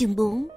Chương 4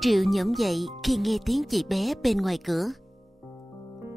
Triệu nhổm dậy khi nghe tiếng chị bé bên ngoài cửa.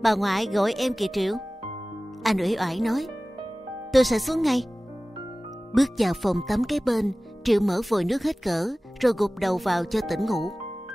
Bà ngoại gọi em kìa Triệu. Anh ủy oải nói. Tôi sẽ xuống ngay. Bước vào phòng tắm kế bên, Triệu mở vòi nước hết cỡ, rồi gục đầu vào cho tỉnh ngủ.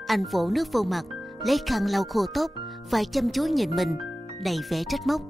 Anh vỗ nước vô mặt, lấy khăn lau khô tóc và chăm chú nhìn mình, đầy vẻ trách móc.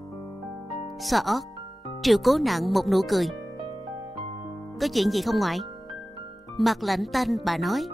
Xoa ót, Triệu cố nặng một nụ cười. Có chuyện gì không ngoại? Mặt lạnh tanh bà nói.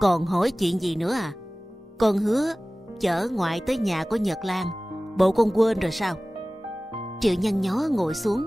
Còn hỏi chuyện gì nữa à? Con hứa chở ngoại tới nhà của Nhật Lan. Bộ con quên rồi sao? Triệu nhân nhó ngồi xuống.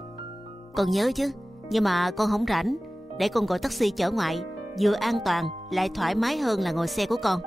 Con nhớ chứ, nhưng mà con không rảnh. Để con gọi taxi chở ngoại, vừa an toàn lại thoải mái hơn là ngồi xe của con.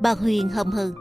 Bà Huyền hâm hư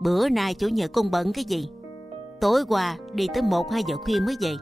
Bữa nay chủ nhật con bận cái gì? Tối qua đi tới một hai giờ khuya mới về.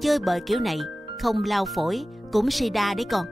Chơi bời kiểu này không lao phổi cũng sida đấy con.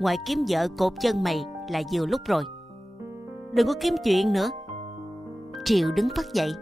Ngoài kiếm vợ cột chân mày là vừa lúc rồi. Đừng có kiếm chuyện nữa. Triệu đứng phát dậy.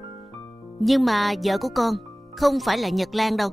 Nhưng mà vợ của con không phải là Nhật Lan đâu.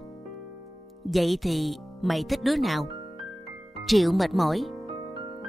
Vậy thì mày thích đứa nào? Triệu mệt mỏi.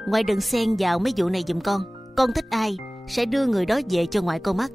Ngoại đừng xen vào mấy vụ này giùm con. Con thích ai sẽ đưa người đó về cho ngoại con mắt.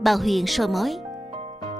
Bà Huyền soi mói.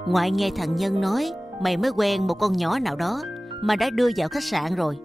Ngoại nghe thằng Nhân nói mày mới quen một con nhỏ nào đó mà đã đưa vào khách sạn rồi.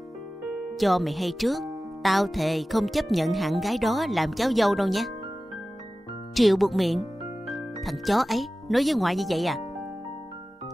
Cho mày hay trước, tao thề không chấp nhận hạng gái đó làm cháu dâu đâu nhé. Triệu buộc miệng. Thằng chó ấy nói với ngoại như vậy à?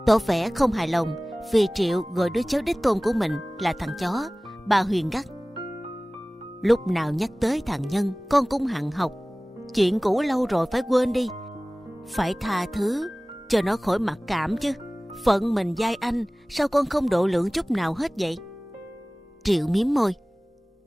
Tổ vẻ không hài lòng vì Triệu gọi đứa cháu đích tôn của mình là thằng chó. Bà Huyền gắt. Lúc nào nhắc tới thằng Nhân, con cũng hằng học. Chuyện cũ lâu rồi phải quên đi. Phải tha thứ cho nó khỏi mặc cảm chứ. Phận mình dai anh, sao con không độ lượng chút nào hết vậy? Triệu miếm môi.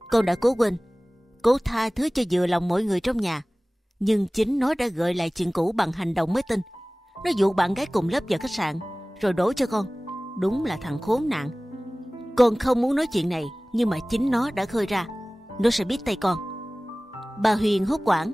Con đã cố quên, cố tha thứ cho vừa lòng mọi người trong nhà. Nhưng chính nó đã gợi lại chuyện cũ bằng hành động mới tin. Nó dụ bạn gái cùng lớp vào khách sạn, rồi đổ cho con. Đúng là thằng khốn nạn. Con không muốn nói chuyện này, nhưng mà chính nó đã khơi ra. Nó sẽ biết tay con. Bà Huyền hốt quảng.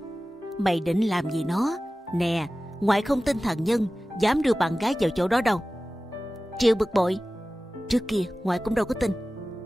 Mày định làm gì nó? Nè, ngoại không tin thằng Nhân dám đưa bạn gái vào chỗ đó đâu. Triệu bực bội. Trước kia ngoại cũng đâu có tin.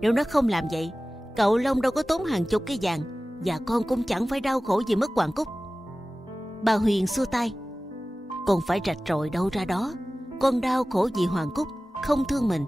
Nếu nó không làm vậy, cậu Long đâu có tốn hàng chục cái vàng, và con cũng chẳng phải đau khổ vì mất Hoàng Cúc. Bà Huyền xua tay. Con phải rạch rồi đâu ra đó. Con đau khổ vì Hoàng Cúc, không thương mình.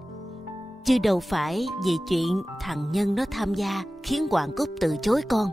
Chứ đâu phải vì chuyện thằng Nhân nó tham gia khiến Hoàng Cúc từ chối con.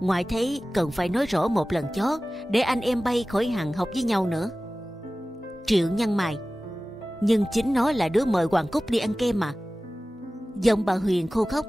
Ngoại thấy cần phải nói rõ một lần chót để anh em bay khỏi hàng học với nhau nữa. Triệu nhăn mày. Nhưng chính nó là đứa mời Hoàng Cúc đi ăn kem mà. Giọng bà Huyền khô khóc.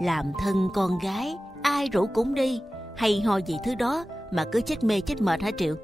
Làm thân con gái, ai rủ cũng đi, hay ho gì thứ đó mà cứ chết mê chết mệt hả Triệu?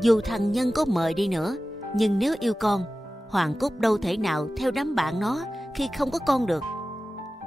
Dù thằng Nhân có mời đi nữa, nhưng nếu yêu con, Hoàng Cúc đâu thể nào theo đám bạn nó khi không có con được.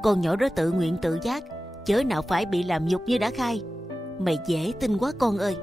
Con nhỏ đó tự nguyện tự giác, chớ nào phải bị làm nhục như đã khai. Mày dễ tin quá con ơi.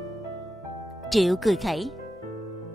Triệu cười khẩy.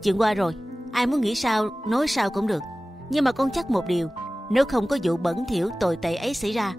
Chuyện qua rồi, ai muốn nghĩ sao nói sao cũng được. Nhưng mà con chắc một điều, nếu không có vụ bẩn thỉu tồi tệ ấy xảy ra,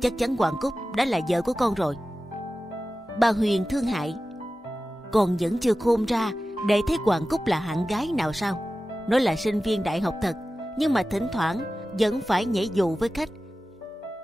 chắc chắn Hoàng Cúc đã là vợ của con rồi. Bà Huyền thương hại. còn vẫn chưa khôn ra để thấy Hoàng Cúc là hạng gái nào sao? Nó là sinh viên đại học thật, nhưng mà thỉnh thoảng vẫn phải nhảy dù với khách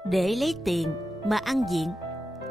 để lấy tiền mà ăn diện.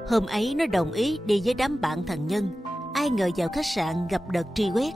Hôm ấy nó đồng ý đi với đám bạn thần Nhân. Ai ngờ vào khách sạn gặp đợt truy quét.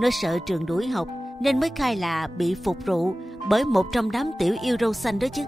Nó sợ trường đuổi học nên mới khai là bị phục rượu bởi một trong đám tiểu yêu râu xanh đó chứ.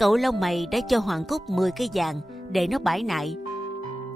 Cậu lông mày đã cho Hoàng Cúc 10 cây vàng để nó bãi nại.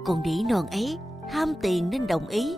Còn đĩ non ấy ham tiền nên đồng ý.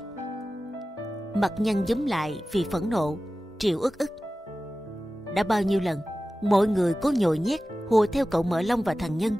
Mặt nhăn giấm lại vì phẫn nộ, triệu ức ức. Đã bao nhiêu lần, mọi người cố nhồi nhét hùa theo cậu mở long và thằng Nhân,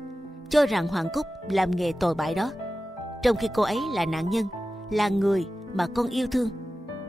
cho rằng Hoàng Cúc làm nghề tồi bại đó. Trong khi cô ấy là nạn nhân, là người mà con yêu thương.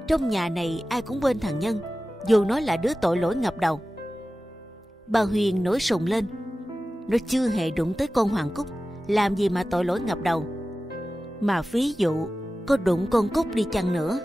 Trong nhà này ai cũng quên thằng Nhân, dù nó là đứa tội lỗi ngập đầu. Bà Huyền nổi sùng lên. Nó chưa hề đụng tới con Hoàng Cúc, làm gì mà tội lỗi ngập đầu. Mà ví dụ có đụng con Cúc đi chăng nữa,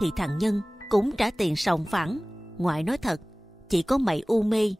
thì thằng Nhân cũng trả tiền sòng phẳng. Ngoại nói thật, chỉ có mày u mê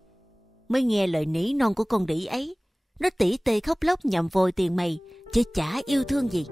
mới nghe lời nỉ non của con đĩ ấy. Nó tỉ tê khóc lóc nhằm vội tiền mày, chứ chả yêu thương gì.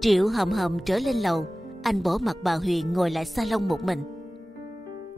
Triệu hầm hầm trở lên lầu, anh bỏ mặt bà Huyền ngồi lại salon một mình.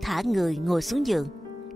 Thả người ngồi xuống giường,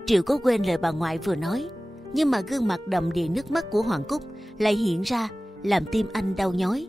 Triệu có quên lời bà ngoại vừa nói nhưng mà gương mặt đầm đìa nước mắt của Hoàng Cúc lại hiện ra, làm tim anh đau nhói.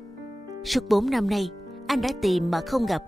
Suốt 4 năm nay, anh đã tìm mà không gặp.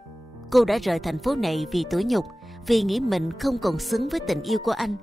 Cô đã rời thành phố này vì tuổi nhục, vì nghĩ mình không còn xứng với tình yêu của anh.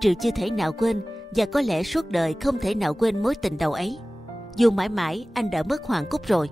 Triệu chưa thể nào quên và có lẽ suốt đời không thể nào quên mối tình đầu ấy. Dù mãi mãi anh đã mất Hoàng Cúc rồi.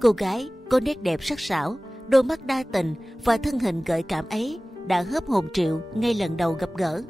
Cô gái có nét đẹp sắc sảo, đôi mắt đa tình và thân hình gợi cảm ấy đã hớp hồn Triệu ngay lần đầu gặp gỡ.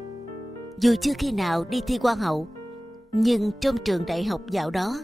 Dù chưa khi nào đi thi quan hậu, nhưng trong trường đại học dạo đó,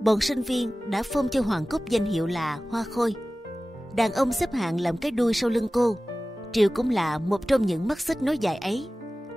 bọn sinh viên đã phong cho Hoàng Cúc danh hiệu là Hoa Khôi. Đàn ông xếp hạng làm cái đuôi sau lưng cô. triều cũng là một trong những mắt xích nối dài ấy.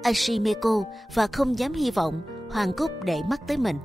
Anh si mê cô và không dám hy vọng Hoàng Cúc để mắt tới mình.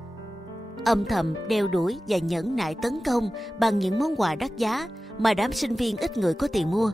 Âm thầm đeo đuổi và nhẫn nại tấn công bằng những món quà đắt giá mà đám sinh viên ít người có tiền mua.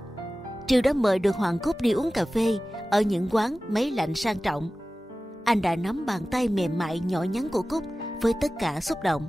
Triều đã mời được Hoàng Cúc đi uống cà phê ở những quán máy lạnh sang trọng. Anh đã nắm bàn tay mềm mại nhỏ nhắn của Cúc với tất cả xúc động.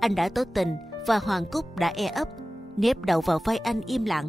Anh đã tỏ tình và Hoàng Cúc đã e ấp, nếp đầu vào vai anh im lặng.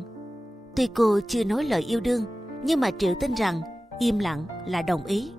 Tuy cô chưa nói lời yêu đương, nhưng mà Triệu tin rằng im lặng là đồng ý.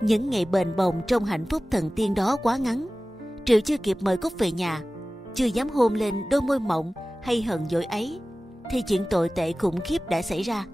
Những ngày bền bồng trong hạnh phúc thần tiên đó quá ngắn. Triệu chưa kịp mời Cúc về nhà, chưa dám hôn lên đôi môi mộng hay hận dỗi ấy thì chuyện tồi tệ khủng khiếp đã xảy ra.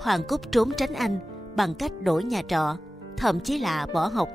Hoàng Cúc trốn tránh anh bằng cách đổi nhà trọ, thậm chí là bỏ học.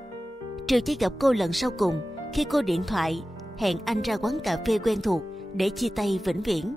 Triều chỉ gặp cô lần sau cùng khi cô điện thoại hẹn anh ra quán cà phê quen thuộc để chia tay vĩnh viễn.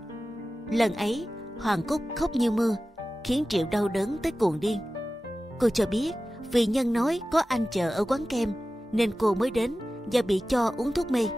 Lần ấy, Hoàng Cúc khóc như mưa, khiến Triệu đau đớn tới cuồng điên. Cô cho biết vì nhân nói có anh chờ ở quán kem nên cô mới đến và bị cho uống thuốc mê.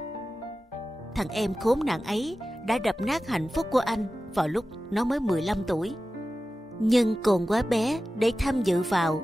Thằng em khốn nạn ấy đã đập nát hạnh phúc của anh vào lúc nó mới 15 tuổi. Nhưng còn quá bé để tham dự vào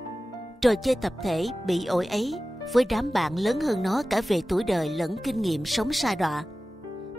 trò chơi tập thể bị ổi ấy với đám bạn lớn hơn nó cả về tuổi đời lẫn kinh nghiệm sống xa đọa.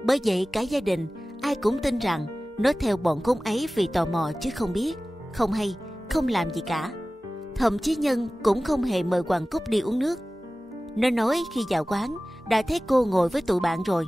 Bởi vậy cả gia đình ai cũng tin rằng nó theo bọn khốn ấy vì tò mò chứ không biết, không hay, không làm gì cả. Thậm chí Nhân cũng không hề mời Hoàng Cúc đi uống nước. Nó nói khi vào quán đã thấy cô ngồi với tụi bạn rồi.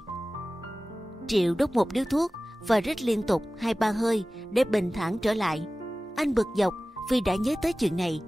Triệu đốt một điếu thuốc và rít liên tục hai ba hơi để bình thản trở lại. Anh bực dọc vì đã nhớ tới chuyện này,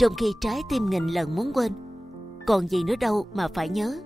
trong khi trái tim nghìn lần muốn quên. Còn gì nữa đâu mà phải nhớ.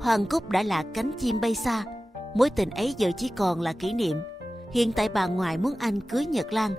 Hoàng Cúc đã là cánh chim bay xa, mối tình ấy giờ chỉ còn là kỷ niệm. Hiện tại bà ngoại muốn anh cưới Nhật Lan,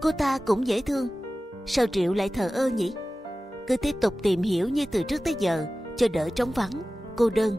cô ta cũng dễ thương. Sao Triệu lại thờ ơ nhỉ? Cứ tiếp tục tìm hiểu như từ trước tới giờ, cho đỡ trống vắng, cô đơn,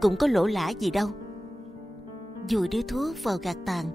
cũng có lỗ lã gì đâu dùi điếu thuốc vào gạt tàn.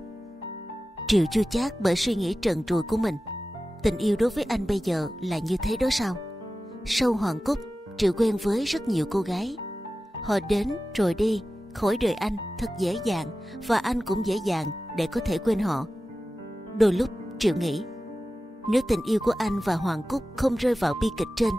Triệu chua chát bởi suy nghĩ trần trụi của mình. Tình yêu đối với anh bây giờ là như thế đó sao? Sau Hoàng Cúc, Triệu quen với rất nhiều cô gái. Họ đến rồi đi, khỏi đời anh thật dễ dàng và anh cũng dễ dàng để có thể quên họ. Đôi lúc Triệu nghĩ, nếu tình yêu của anh và Hoàng Cúc không rơi vào bi kịch trên,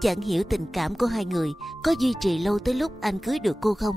chẳng hiểu tình cảm của hai người có duy trì lâu tới lúc anh cưới được cô không?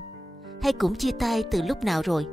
Hay cũng chia tay từ lúc nào rồi?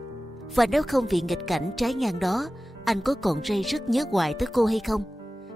Và nếu không vì nghịch cảnh trái ngang đó, anh có còn rây rất nhớ hoài tới cô hay không?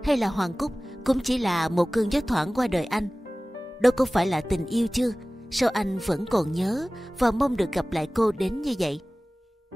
Hay là Hoàng Cúc cũng chỉ là một cơn gió thoảng qua đời anh? Đâu có phải là tình yêu chứ? Sao anh vẫn còn nhớ và mong được gặp lại cô đến như vậy?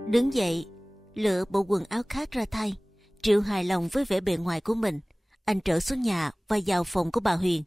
Đứng dậy, lựa bộ quần áo khác ra thay. Triệu hài lòng với vẻ bề ngoài của mình. Anh trở xuống nhà và vào phòng của bà Huyền.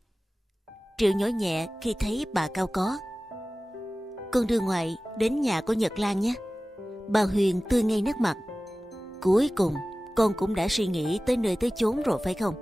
Triệu nhỏ nhẹ khi thấy bà cao có con đưa ngoại đến nhà của Nhật Lan nhé. Bà Huyền tươi ngay nét mặt. Cuối cùng, con cũng đã suy nghĩ tới nơi tới chốn rồi phải không?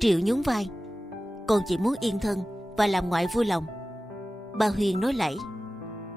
Triệu nhún vai. Con chỉ muốn yên thân và làm ngoại vui lòng. Bà Huyền nói lẫy.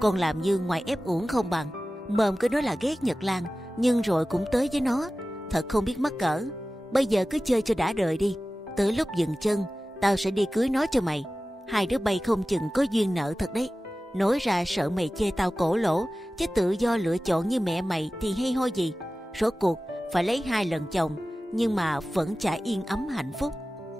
Con làm như ngoại ép uổng không bằng. Mồm cứ nói là ghét Nhật Lan, nhưng rồi cũng tới với nó. Thật không biết mắc cỡ. Bây giờ cứ chơi cho đã đời đi. Tới lúc dừng chân, tao sẽ đi cưới nó cho mày. Hai đứa bay không chừng có duyên nợ thật đấy. Nói ra sợ mày chê tao cổ lỗ, chứ tự do lựa chọn như mẹ mày thì hay ho gì. Rốt cuộc phải lấy hai lần chồng, nhưng mà vẫn chả yên ấm hạnh phúc.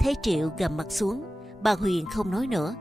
Thấy Triệu gầm mặt xuống, bà Huyền không nói nữa.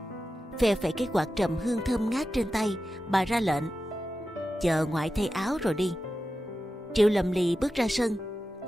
Phe phải cái quạt trầm hương thơm ngát trên tay, bà ra lệnh. Chờ ngoại thay áo rồi đi. Triệu lầm lì bước ra sân,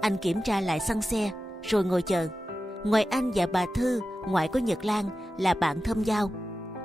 anh kiểm tra lại xăng xe, rồi ngồi chờ. Ngoài anh và bà Thư, ngoại của Nhật Lan là bạn thâm giao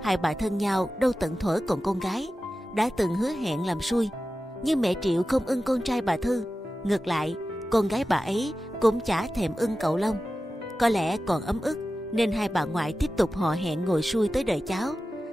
hai bà thân nhau đâu tận thuở còn con gái, đã từng hứa hẹn làm xui nhưng mẹ triệu không ưng con trai bà thư ngược lại, con gái bà ấy cũng chả thèm ưng cậu long có lẽ còn ấm ức, nên hai bà ngoại tiếp tục họ hẹn ngồi xuôi tới đời cháu.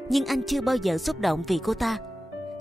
Nhưng anh chưa bao giờ xúc động vì cô ta.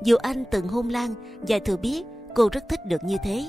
Dù anh từng hôn Lan, và thừa biết cô rất thích được như thế.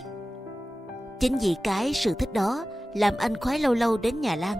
Chính vì cái sự thích đó, làm anh khoái lâu lâu đến nhà Lan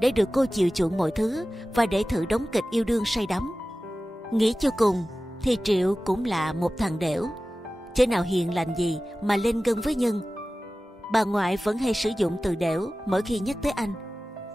để được cô chịu chuộng mọi thứ và để thử đóng kịch yêu đương say đắm. Nghĩ cho cùng thì Triệu cũng là một thằng đểu, chứ nào hiền lành gì mà lên gân với Nhân. Bà ngoại vẫn hay sử dụng từ đểu mỗi khi nhắc tới anh.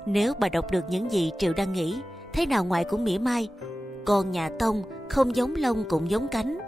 Nếu bà đọc được những gì Triệu đang nghĩ, thế nào ngoại cũng mỉa mai. Còn nhà Tông không giống lông cũng giống cánh.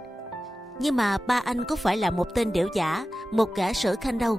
Nhưng mà ba anh có phải là một tên đểu giả, một gã sở khanh đâu.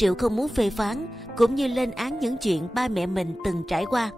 Triệu không muốn phê phán cũng như lên án những chuyện ba mẹ mình từng trải qua.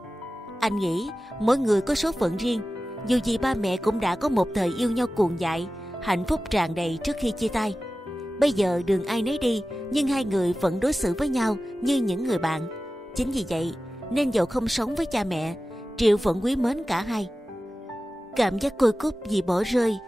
Anh nghĩ mỗi người có số phận riêng, dù gì ba mẹ cũng đã có một thời yêu nhau cuồng dại, hạnh phúc tràn đầy trước khi chia tay. Bây giờ đường ai nấy đi, nhưng hai người vẫn đối xử với nhau như những người bạn. Chính vì vậy, nên dẫu không sống với cha mẹ, Triệu vẫn quý mến cả hai. Cảm giác côi cút vì bỏ rơi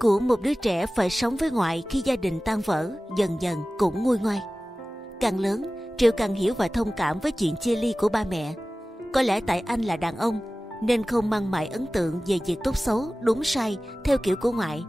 của một đứa trẻ phải sống với ngoại khi gia đình tan vỡ dần dần cũng nguôi ngoai. Càng lớn, Triệu càng hiểu và thông cảm với chuyện chia ly của ba mẹ. Có lẽ tại anh là đàn ông nên không mang mãi ấn tượng về việc tốt xấu, đúng sai theo kiểu của ngoại.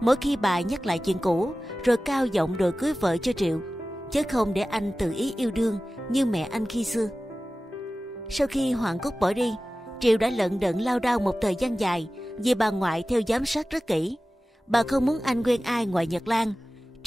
Mỗi khi bà nhắc lại chuyện cũ, rồi cao giọng đòi cưới vợ cho Triệu, chứ không để anh tự ý yêu đương như mẹ anh khi xưa. Sau khi Hoàng Cúc bỏ đi, Triệu đã lận đận lao đao một thời gian dài vì bà ngoại theo giám sát rất kỹ. Bà không muốn anh quen ai ngoài Nhật Lan.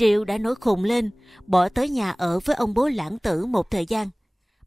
Triệu đã nổi khùng lên, bỏ tới nhà ở với ông bố lãng tử một thời gian.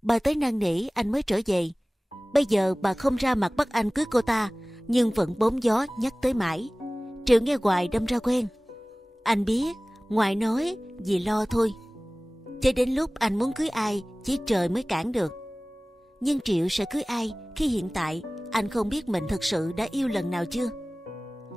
Bà tới năn nỉ anh mới trở về. Bây giờ bà không ra mặt bắt anh cưới cô ta, nhưng vẫn bóng gió nhắc tới mãi. Triệu nghe hoài đâm ra quen. Anh biết, ngoại nói vì lo thôi. Cho đến lúc anh muốn cưới ai, chỉ trời mới cản được. Nhưng Triệu sẽ cưới ai khi hiện tại anh không biết mình thực sự đã yêu lần nào chưa?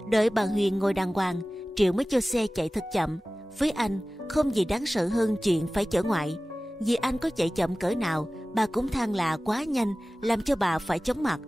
Đợi bà Huyền ngồi đàng hoàng, Triệu mới cho xe chạy thật chậm. Với anh, không gì đáng sợ hơn chuyện phải chở ngoại. Vì anh có chạy chậm cỡ nào, bà cũng than là quá nhanh, làm cho bà phải chóng mặt.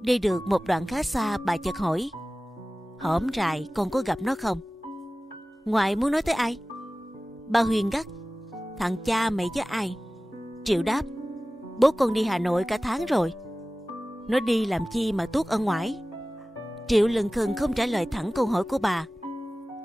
Đi được một đoạn khá xa, bà chợt hỏi: hổm rài con có gặp nó không? Ngoại muốn nói tới ai? Bà Huyền gắt: thằng cha mày với ai? Triệu đáp: bố con đi Hà Nội cả tháng rồi. Nó đi làm chi mà tuốt ở ngoài? Triệu lừng khừng không trả lời thẳng câu hỏi của bà.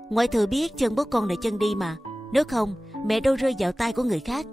Ngoại thừa biết chân bố con là chân đi mà, nếu không mẹ đâu rơi vào tay của người khác.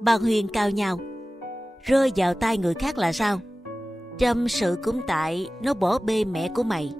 Bà Huyền cao nhau, rơi vào tay người khác là sao? Trâm sự cũng tại nó bỏ bê mẹ của mày.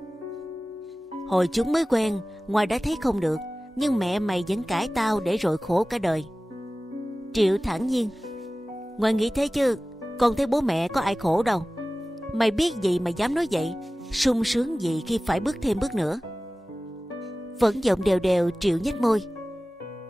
Hồi chúng mới quen, ngoài đã thấy không được, nhưng mẹ mày vẫn cãi tao để rồi khổ cả đời. Triệu thản nhiên, ngoài nghĩ thế chứ, con thấy bố mẹ có ai khổ đâu. Mày biết gì mà dám nói vậy? sung sướng gì khi phải bước thêm bước nữa? Vẫn giọng đều đều Triệu nhếch môi.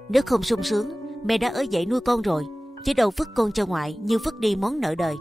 Nếu không sung sướng, mẹ đã ở dậy nuôi con rồi, chứ đâu vứt con cho ngoại như vứt đi món nợ đời.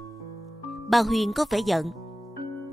Bà Huyền có vẻ giận.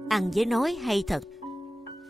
Ăn với nói hay thật.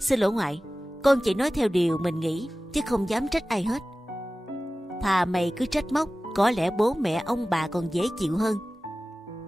Xin lỗi ngoại, con chỉ nói theo điều mình nghĩ, chứ không dám trách ai hết. Thà mày cứ trách móc, có lẽ bố mẹ ông bà còn dễ chịu hơn.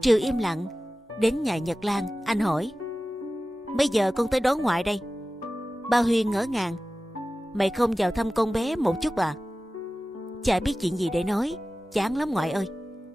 Triệu im lặng, đến nhà Nhật Lan, anh hỏi. Bây giờ con tới đón ngoại đây. Bà Huyền ngỡ ngàng. Mày không vào thăm con bé một chút à? Chả biết chuyện gì để nói, chán lắm ngoại ơi.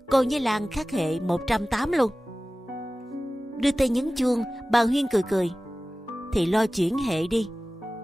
Cô với Lan khác hệ 180 luôn. Đưa tay nhấn chuông, bà Huyên cười cười. Thì lo chuyển hệ đi.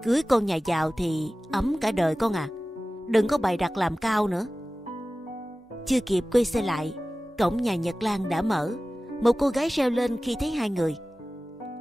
Cưới con nhà giàu thì ấm cả đời con à. Đừng có bày đặt làm cao nữa. Chưa kịp quay xe lại, cổng nhà Nhật Lan đã mở. Một cô gái reo lên khi thấy hai người.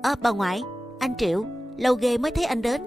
À, bà ngoại, anh Triệu, lâu ghê mới thấy anh đến.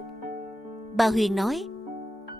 Ba Huyên nói,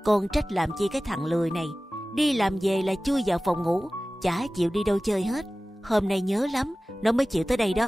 con trách làm chi cái thằng lười này, đi làm về là chui vào phòng ngủ, chả chịu đi đâu chơi hết. Hôm nay nhớ lắm, nó mới chịu tới đây đó.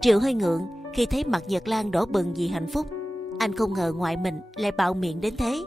Triệu hơi ngượng khi thấy mặt Nhật Lan đỏ bừng vì hạnh phúc. Anh không ngờ ngoại mình lại bạo miệng đến thế.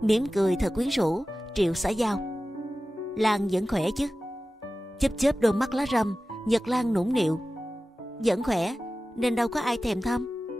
mỉm cười thật quyến rũ, Triệu xã giao. Lan vẫn khỏe chứ? chớp chớp đôi mắt lá râm, Nhật Lan nũng nịu. Vẫn khỏe, nên đâu có ai thèm thăm.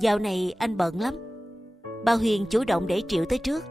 Dạo này anh bận lắm. Bà Huyền chủ động để Triệu tới trước.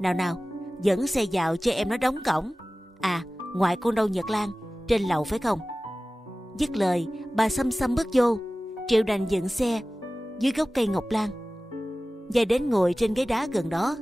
Nào nào, dẫn xe vào cho em nó đóng cổng. À, ngoại con đâu Nhật Lan, trên lầu phải không? Dứt lời, bà xăm xăm bước vô. Triệu đành dựng xe dưới gốc cây ngọc lan và đến ngồi trên ghế đá gần đó.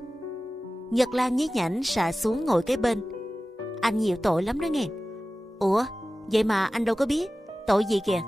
Nhật Lan nhí nhảnh xạ xuống ngồi kế bên. Anh nhiều tội lắm đó nghe. Ủa, vậy mà anh đâu có biết. Tội gì kìa?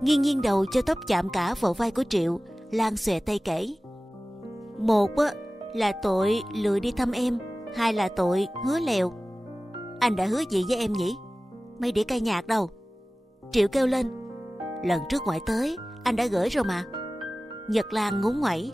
Nghiêng nghiêng đầu cho tóc chạm cả vào vai của Triệu, Lan xòe tay kể. Một á, là tội lừa đi thăm em, hai là tội hứa lèo. Anh đã hứa gì với em nhỉ? Mấy đĩa ca nhạc đâu? Triệu kêu lên. Lần trước ngoại tới, anh đã gửi rồi mà. Nhật Lan ngúng ngoẩy.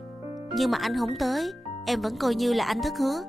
Nhưng mà anh không tới, em vẫn coi như là anh thất hứa.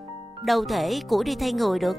Đâu thể của đi thay người được.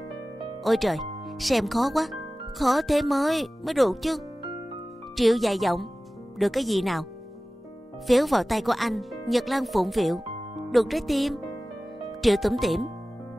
Ôi trời, xem khó quá. Khó thế mới, mới được chứ. Triệu dài giọng. Được cái gì nào? Phiếu vào tay của anh, Nhật Lan phụng phiệu, được trái tim. Triệu tủm tỉm.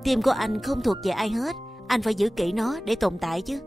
Tim của anh không thuộc về ai hết. Anh phải giữ kỹ nó để tồn tại chứ.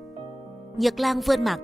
Nhật Lan vên mặt.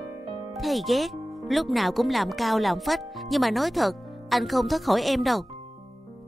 Thầy ghét, lúc nào cũng làm cao làm phách. Nhưng mà nói thật, anh không thoát khỏi em đâu.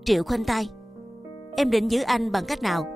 Triệu khoanh tay. Em định giữ anh bằng cách nào?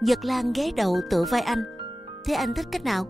Nhật Lan ghé đầu tựa vai anh. Thế anh thích cách nào?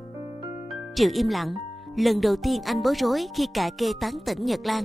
Triệu im lặng. Lần đầu tiên anh bối rối khi cà kê tán tỉnh Nhật Lan.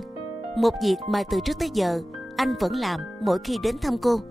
Một việc mà từ trước tới giờ anh vẫn làm mỗi khi đến thăm cô.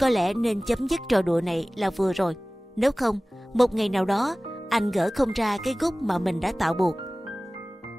Có lẽ nên chấm dứt trò đùa này là vừa rồi. Nếu không, một ngày nào đó anh gỡ không ra cái gốc mà mình đã tạo buộc.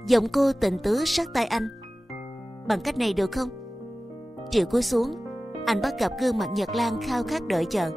Giọng cô tình tứ sát tay anh. Bằng cách này được không? Triệu cúi xuống, anh bắt gặp gương mặt Nhật Lan khao khát đợi chờ.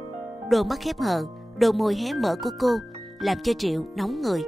Đôi mắt khép hờ, đôi môi hé mở của cô làm cho Triệu nóng người.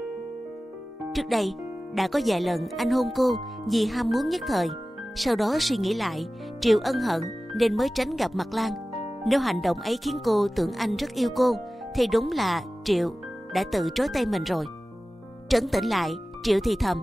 Trước đây đã có vài lần anh hôn cô vì ham muốn nhất thời. Sau đó suy nghĩ lại, Triệu ân hận nên mới tránh gặp mặt Lan. Nếu hành động ấy khiến cô tưởng anh rất yêu cô, thì đúng là Triệu đã tự trói tay mình rồi. Trấn tĩnh lại, Triệu thì thầm.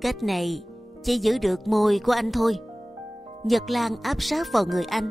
Cách này chỉ giữ được môi của anh thôi. Nhật Lan áp sát vào người anh.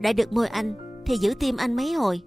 Đã được môi anh thì giữ tim anh mấy hồi.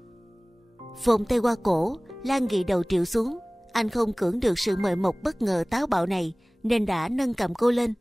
Vòng tay qua cổ, Lan ghi đầu Triệu xuống. Anh không cưỡng được sự mời mọc bất ngờ táo bạo này nên đã nâng cầm cô lên.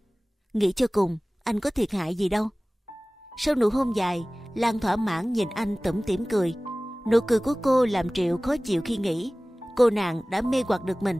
Nghĩ cho cùng, anh có thiệt hại gì đâu. Sau nụ hôn dài, Lan thỏa mãn nhìn anh tủm tỉm cười. Nụ cười của cô làm Triệu khó chịu khi nghĩ cô nàng đã mê hoặc được mình.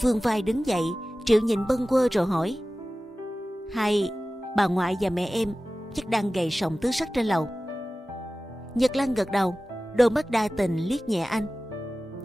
Phương vai đứng dậy, Triệu nhìn bâng quơ rồi hỏi: Hay bà ngoại và mẹ em chắc đang gầy sòng tứ sắc trên lầu? Nhật Lan gật đầu, đôi mắt đa tình liếc nhẹ anh.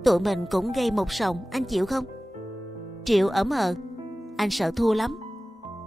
Tụi mình cũng gây một sòng, anh chịu không? Triệu ẩm ờ, anh sợ thua lắm.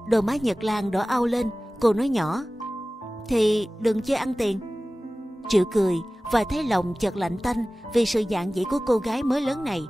Đôi má Nhật Lan đỏ au lên, cô nói nhỏ: thì đừng chơi ăn tiền. Triệu cười và thấy lòng chợt lạnh tanh vì sự dạng dĩ của cô gái mới lớn này.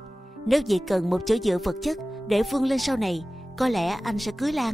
Nếu vậy cần một chỗ dựa vật chất để vươn lên sau này, có lẽ anh sẽ cưới Lan.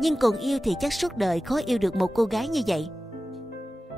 Nhưng còn yêu thì chắc suốt đời khó yêu được một cô gái như vậy.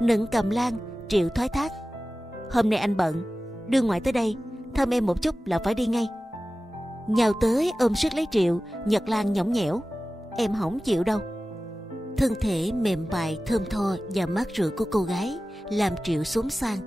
Nựng cầm Lan, Triệu thoái thác. Hôm nay anh bận, đưa ngoại tới đây, thăm em một chút là phải đi ngay. Nhào tới ôm sức lấy Triệu, Nhật Lan nhõng nhẽo. Em không chịu đâu. Thân thể mềm mại, thơm tho và mát rượi của cô gái làm Triệu xuống sang.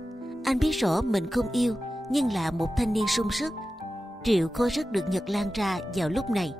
Anh biết rõ mình không yêu, nhưng là một thanh niên sung sức. Triệu khó rất được Nhật Lan ra vào lúc này.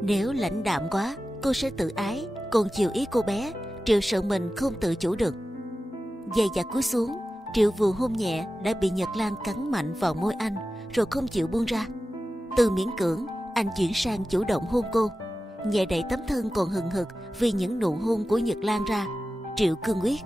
Nếu lãnh đạm quá, cô sẽ tự ái, còn chiều ý cô bé, Triệu sợ mình không tự chủ được. Dày dặt cúi xuống, Triệu vừa hôn nhẹ đã bị Nhật Lan cắn mạnh vào môi anh, rồi không chịu buông ra. Từ miễn cưỡng, anh chuyển sang chủ động hôn cô nhẹ đẩy tấm thân còn hừng hực vì những nụ hôn của Nhật Lan ra. Triệu cương quyết.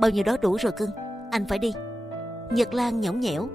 Bao nhiêu đó đủ rồi cưng, anh phải đi. Nhật Lan nhõng nhẽo.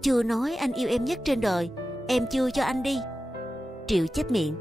Chưa nói anh yêu em nhất trên đời, em chưa cho anh đi. Triệu chép miệng.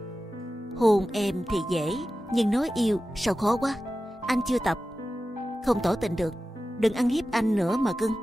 Hôn em thì dễ, nhưng nói yêu sao khó quá. Anh chưa tập, không tỏ tình được. Đừng ăn hiếp anh nữa mà cưng.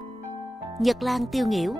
Nhật Lan tiêu nghỉu.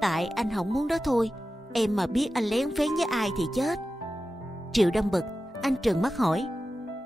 Tại anh không muốn đó thôi. Em mà biết anh lén phén với ai thì chết. Triệu đâm bực, anh trừng mắt hỏi: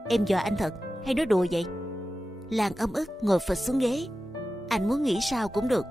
Em dọa anh thật hay nói đùa vậy? Làng âm ức ngồi phịch xuống ghế. Anh muốn nghĩ sao cũng được.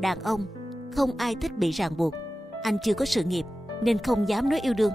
Đàn ông không ai thích bị ràng buộc. Anh chưa có sự nghiệp nên không dám nói yêu đương.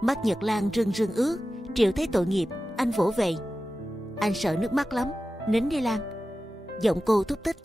Mắt Nhật Lan rưng rưng ướt. Triệu thấy tội nghiệp, anh vỗ về. Anh sợ nước mắt lắm, nín đi Lan. Giọng cô thúc tích.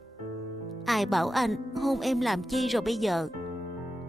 Ai bảo anh hôn em làm chi rồi bây giờ?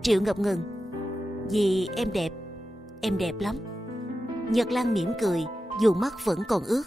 Triệu ngập ngừng. Vì em đẹp em đẹp lắm. Nhật Lan mỉm cười, dù mắt vẫn còn ướt.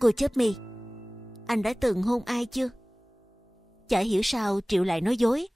Cô chớp mi. Anh đã từng hôn ai chưa? Chả hiểu sao Triệu lại nói dối.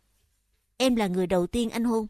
Em là người đầu tiên anh hôn.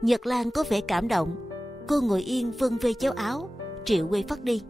Nhật Lan có vẻ cảm động. Cô ngồi yên vân vê chéo áo. Triệu quay phát đi.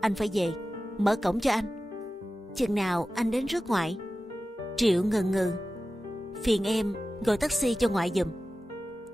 Anh phải về, mở cổng cho anh. Chừng nào anh đến rước ngoại? Triệu ngần ngừ. Phiền em gọi taxi cho ngoại giùm.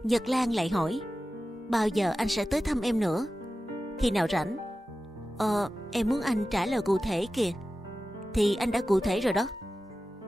Nhật Lan lại hỏi, bao giờ anh sẽ tới thăm em nữa? Khi nào rảnh? Ờ, em muốn anh trả lời cụ thể kìa. Thì anh đã cụ thể rồi đó.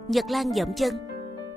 Nhật Lan dậm chân.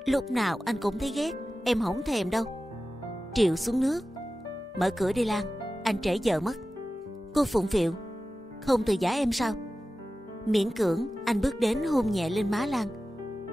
Lúc nào anh cũng thấy ghét, em không thèm đâu. Triệu xuống nước, mở cửa đi Lan, anh trễ giờ mất. Cô phụng phịu, không từ giả em sao? Miễn cưỡng anh bước đến hôn nhẹ lên má Lan.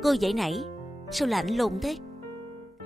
Cô dậy nảy, sao lạnh lùng thế?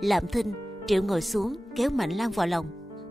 Làm thinh, Triệu ngồi xuống kéo mạnh Lan vào lòng,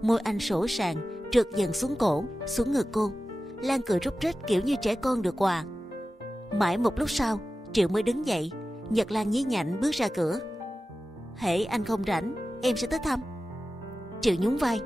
môi anh sổ sàng trượt dần xuống cổ, xuống ngực cô. Lan cười rút rít kiểu như trẻ con được quà. Mãi một lúc sau, Triệu mới đứng dậy, Nhật Lan nhí nhảnh bước ra cửa. Hễ anh không rảnh, em sẽ tới thăm. Triệu nhún vai.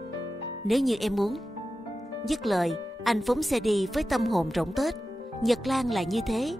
Nếu như em muốn. Dứt lời, anh phóng xe đi với tâm hồn rỗng tết. Nhật Lan là như thế.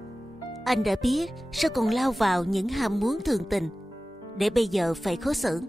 Anh đã biết sao còn lao vào những ham muốn thường tình, để bây giờ phải khó xử.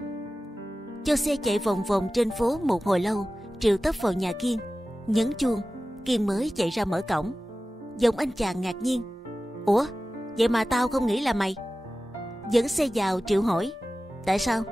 Cho xe chạy vòng vòng trên phố một hồi lâu, Triệu tấp vào nhà Kiên, nhấn chuông, Kiên mới chạy ra mở cổng. Giọng anh chàng ngạc nhiên. Ủa, vậy mà tao không nghĩ là mày. Dẫn xe vào Triệu hỏi, tại sao?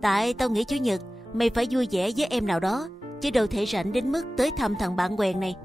Tại tao nghĩ chủ nhật mày phải vui vẻ với em nào đó, chứ đâu thể rảnh đến mức tới thăm thằng bạn quen này.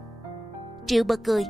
Triệu bật cười,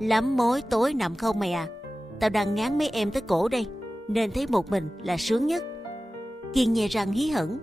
lắm mối tối nằm không mày à? Tao đang ngán mấy em tới cổ đây, nên thấy một mình là sướng nhất. Kiên nghe rằng hí hửng,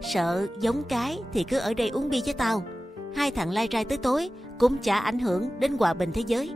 sợ giống cái thì cứ ở đây uống bia với tao. Hai thằng lai rai tới tối cũng chả ảnh hưởng đến hòa bình thế giới.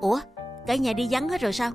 Ủa, cả nhà đi vắng hết rồi sao?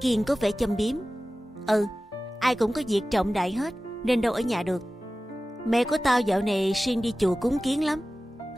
Kiên có vẻ châm biếm. Ừ, ai cũng có việc trọng đại hết nên đâu ở nhà được. Mẹ của tao dạo này xuyên đi chùa cúng kiến lắm.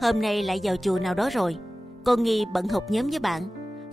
Hôm nay lại vào chùa nào đó rồi. Con nghi bận hộp nhóm với bạn.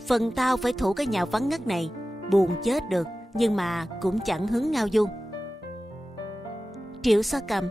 Phần tao phải thủ cái nhà vắng ngắt này. Buồn chết được, nhưng mà cũng chẳng hứng ngao du. Triệu xoa cầm.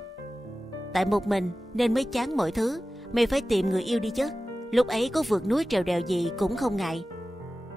Tại một mình nên mới chán mọi thứ. Mày phải tìm người yêu đi chứ. Lúc ấy có vượt núi trèo đèo gì cũng không ngại.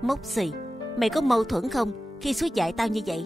Mốc xì, mày có mâu thuẫn không khi suối dạy tao như vậy?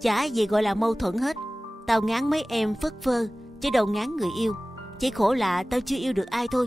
Chả gì gọi là mâu thuẫn hết Tao ngán mấy em phất phơ chứ đâu ngán người yêu. Chỉ khổ là tao chưa yêu được ai thôi.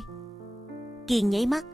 Kiên nháy mắt.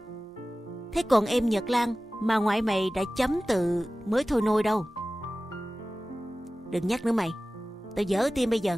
Thế còn em Nhật Lan mà ngoại mày đã chấm từ mới thôi nôi đâu. Đừng nhắc nữa mày tôi dở tim bây giờ.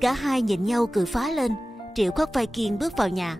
Cả hai nhìn nhau cười phá lên. Triệu khoác vai Kiên bước vào nhà.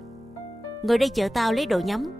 Ngồi đây chờ tao lấy đồ nhắm.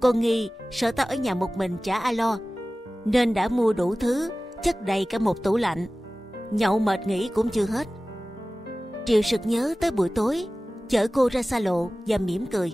Con nghi sợ tao ở nhà một mình chả ai lo. Nên đã mua đủ thứ chất đầy cả một tủ lạnh nhậu mệt nghỉ cũng chưa hết. Triệu sực nhớ tới buổi tối, chở cô ra xa lộ và mỉm cười.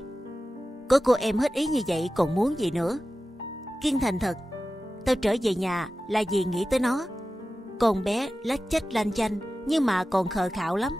Có cô em hết ý như vậy còn muốn gì nữa? Kiên thành thật, tao trở về nhà là vì nghĩ tới nó. Con bé lách chách lanh chanh nhưng mà còn khờ khạo lắm.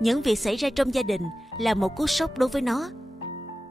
Những việc xảy ra trong gia đình là một cú sốc đối với nó.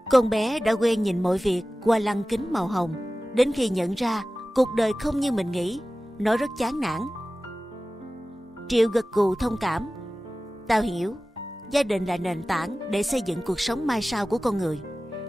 Con bé đã quen nhìn mọi việc qua lăng kính màu hồng, đến khi nhận ra cuộc đời không như mình nghĩ, nó rất chán nản Triệu gật gù thông cảm. Tao hiểu, gia đình là nền tảng để xây dựng cuộc sống mai sau của con người.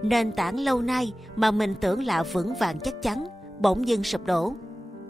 Nền tảng lâu nay mà mình tưởng là vững vàng chắc chắn, bỗng dưng sụp đổ.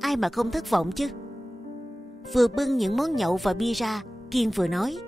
Ai mà không thất vọng chứ? Vừa bưng những món nhậu và bia ra, Kiên vừa nói.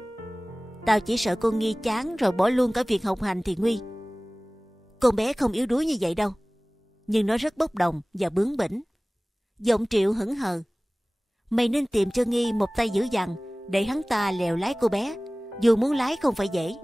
Tao chỉ sợ cô nghi chán rồi bỏ luôn cả việc học hành thì nguy. Con bé không yếu đuối như vậy đâu. Nhưng nó rất bốc đồng và bướng bỉnh. Giọng triệu hững hờ mày nên tìm cho nghi một tay dữ dằn để hắn ta lèo lái cô bé dù muốn lái không phải dễ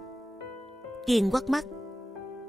kiên quắt mắt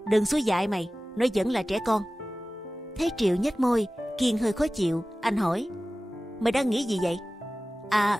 đừng xúi dại mày nó vẫn là trẻ con thấy triệu nhếch môi kiên hơi khó chịu anh hỏi mày đang nghĩ gì vậy à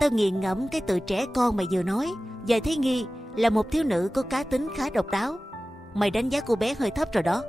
tao nghiền ngẫm cái từ trẻ con mày vừa nói. Và thấy nghi là một thiếu nữ có cá tính khá độc đáo. Mày đánh giá cô bé hơi thấp rồi đó.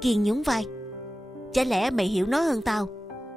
Kiên nhún vai. Chả lẽ mày hiểu nó hơn tao?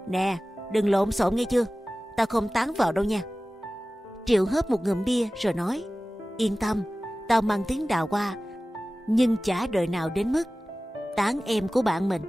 Nè, đừng lộn xộn nghe chưa? Tao không tán vào đâu nha. Triệu hớp một ngụm bia rồi nói. Yên tâm, tao mang tiếng đào qua nhưng chả đời nào đến mức tán em của bạn mình.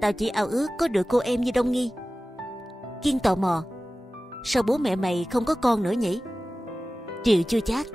Tao chỉ ao ước có được cô em như đông nghi. Kiên tò mò sao bố mẹ mày không có con nữa nhỉ? Triệu chưa chắc.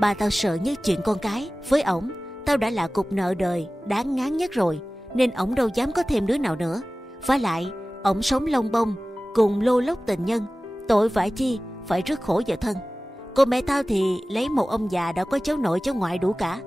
Bà tao sợ nhất chuyện con cái. Với ổng, tao đã là cục nợ đời, đáng ngán nhất rồi, nên ổng đâu dám có thêm đứa nào nữa. Và lại, ổng sống lông bông, cùng lô lốc tình nhân. Tội vải chi, phải rất khổ vợ thân. Cô mẹ tao thì lấy một ông già đã có cháu nội, cháu ngoại đủ cả.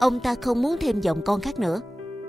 Ông ta không muốn thêm dòng con khác nữa.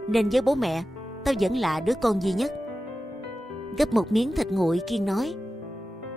Nên với bố mẹ, tao vẫn là đứa con duy nhất. Gấp một miếng thịt nguội kiên nói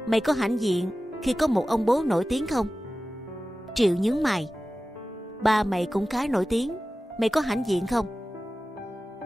mày có hãnh diện khi có một ông bố nổi tiếng không? Triệu nhướng mày. Ba mày cũng khá nổi tiếng, mày có hãnh diện không?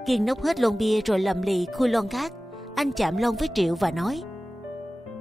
Kiên nốc hết lon bia rồi lầm lì khui lon khác. Anh chạm lon với Triệu và nói: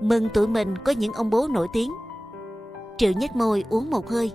Mừng tụi mình có những ông bố nổi tiếng. Triệu nhếch môi uống một hơi.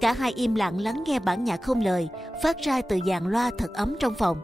Cả hai im lặng lắng nghe bản nhạc không lời phát ra từ dàn loa thật ấm trong phòng.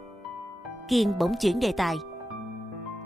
Kiên bỗng chuyển đề tài.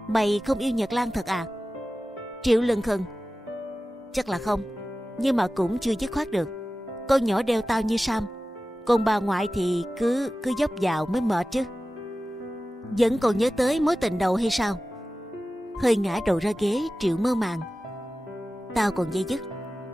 Mày không yêu Nhật Lan thật à? Triệu lừng khừng. Chắc là không, nhưng mà cũng chưa dứt khoát được. Con nhỏ đeo tao như Sam, còn bà ngoại thì cứ cứ dốc dạo mới mệt chứ. Vẫn còn nhớ tới mối tình đầu hay sao? Hơi ngã đầu ra ghế, Triệu mơ màng. Tao còn dây dứt,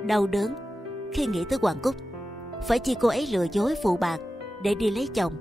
đau đớn khi nghĩ tới Hoàng Cúc. Phải chi cô ấy lừa dối phụ bạc để đi lấy chồng?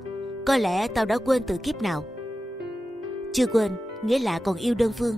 Có lẽ tao đã quên từ kiếp nào. Chưa quên, nghĩa là còn yêu đơn phương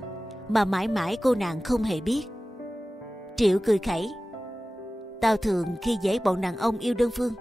mà mãi mãi cô nàng không hề biết. Triệu cười khẩy. Tao thường khi dễ bọn đàn ông yêu đơn phương.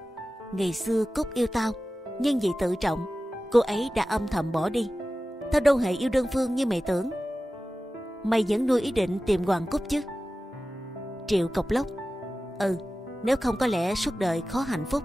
Ngày xưa Cúc yêu tao, nhưng vì tự trọng, cô ấy đã âm thầm bỏ đi. Tao đâu hề yêu đơn phương như mày tưởng. Mày vẫn nuôi ý định tìm Hoàng Cúc chứ? Triệu cộc lốc. Ừ, nếu không có lẽ suốt đời khó hạnh phúc.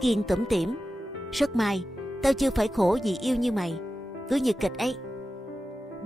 Kiên tủm tỉm. Rất may, tao chưa phải khổ vì yêu như mày. Cứ như kịch ấy.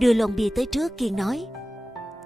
Đưa lon bia tới trước Kiên nói.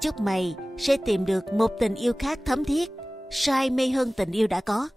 Chúc mày sẽ tìm được một tình yêu khác thấm thiết, say mê hơn tình yêu đã có.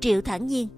Triệu thản nhiên.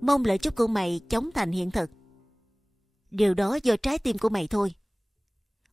Mong lợi chúc của mày chống thành hiện thực. Điều đó do trái tim của mày thôi.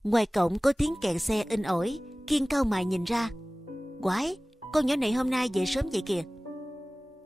Ngoài cổng có tiếng kẹt xe in ỏi, Kiên cao mày nhìn ra. Quái, con nhỏ này hôm nay về sớm vậy kìa.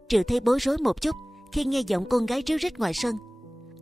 Triệu thấy bối rối một chút khi nghe giọng con gái ríu rít ngoài sân.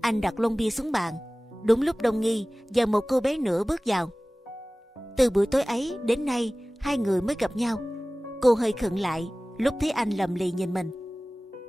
Anh đặt lon bia xuống bàn. Đúng lúc Đông Nghi và một cô bé nữa bước vào. Từ buổi tối ấy đến nay hai người mới gặp nhau. Cô hơi khựng lại lúc thấy anh lầm lì nhìn mình.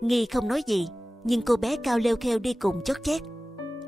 Nghi không nói gì, nhưng cô bé cao leo kheo đi cùng chót chét.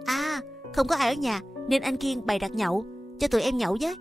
À, không có ai ở nhà nên anh Kiên bày đặt nhậu cho tụi em nhậu với.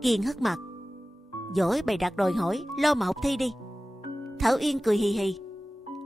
Kiên hất mặt. Giỏi bày đặt đòi hỏi, lo mà học thi đi. Thảo Yên cười hì hì.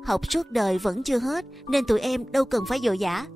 Học suốt đời vẫn chưa hết nên tụi em đâu cần phải dội dã.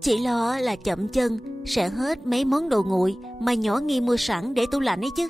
Chỉ lo là chậm chân sẽ hết mấy món đồ nguội mà nhỏ nghi mua sẵn để tủ lạnh ấy chứ.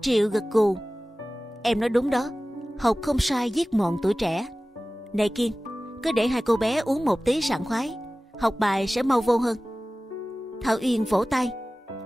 Triệu gật gù. Em nói đúng đó, học không sai giết mòn tuổi trẻ. Này Kiên, cứ để hai cô bé uống một tí sảng khoái, học bài sẽ mau vô hơn. Thảo Uyên vỗ tay,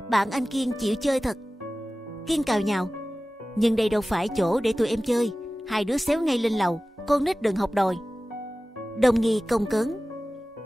bạn anh Kiên chịu chơi thật. Kiên cào nhào, nhưng đây đâu phải chỗ để tụi em chơi. Hai đứa xéo ngay lên lầu, con nít đừng học đòi. Đồng nghi công cứng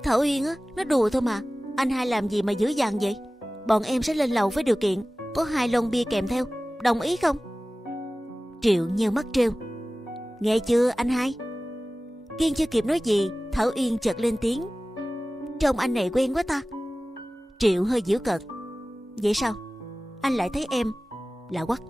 Thảo Yên á, nó đùa thôi mà. Anh hai làm gì mà dữ dằn vậy? Bọn em sẽ lên lầu với điều kiện có hai lon bia kèm theo. Đồng ý không? Triệu nheo mắt trêu. Nghe chưa anh hai? Kiên chưa kịp nói gì, Thảo Yên chợt lên tiếng. Trông anh này quen quá ta. Triệu hơi giễu cợt. Vậy sao? Anh lại thấy em là quắc.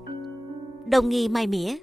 Đồng nghi mai mỉa.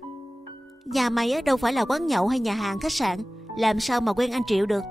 Nhà mày á đâu phải là quán nhậu hay nhà hàng khách sạn, làm sao mà quen anh Triệu được?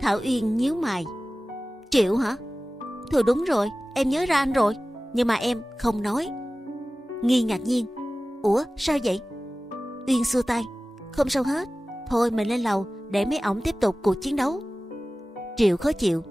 Thảo Uyên nhíu mày. Triệu hả? Thôi đúng rồi, em nhớ ra anh rồi, nhưng mà em không nói. Nghi ngạc nhiên. Ủa sao vậy? Uyên xua tay. Không sao hết. Thôi mình lên lầu để mấy ổng tiếp tục cuộc chiến đấu. Triệu khó chịu.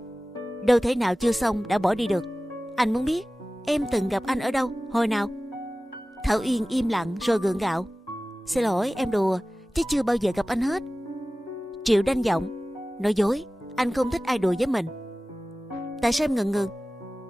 Đâu thể nào chưa xong đã bỏ đi được. Anh muốn biết em từng gặp anh ở đâu, hồi nào? Thảo Uyên im lặng rồi gượng gạo. Xin lỗi em đùa, chứ chưa bao giờ gặp anh hết. Triệu đanh giọng, nói dối, anh không thích ai đùa với mình. Tại sao em ngần ngừ?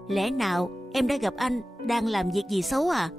Lẽ nào em đã gặp anh đang làm việc gì xấu à?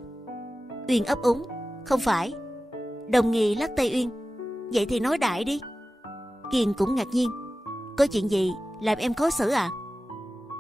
Uyên ấp úng, không phải. Đồng nghi lắc tay Uyên, vậy thì nói đại đi. Kiên cũng ngạc nhiên, có chuyện gì làm em khó xử à?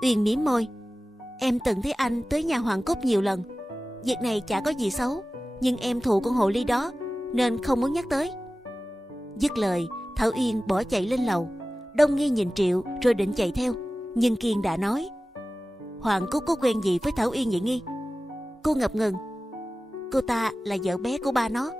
Uyên mím môi, em từng thấy anh tới nhà Hoàng Cúc nhiều lần. Việc này chả có gì xấu, nhưng em thù con hồ ly đó nên không muốn nhắc tới. Dứt lời, Thảo Uyên bỏ chạy lên lầu. Đông nghi nhìn Triệu rồi định chạy theo, nhưng Kiên đã nói: Hoàng Cúc có quen gì với Thảo Yên vậy nghi? Cô ngập ngừng. Cô ta là vợ bé của ba nó.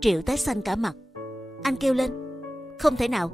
Triệu tái xanh cả mặt. Anh kêu lên: Không thể nào.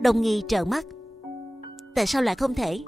Đông nghi trợn mắt. Tại sao lại không thể?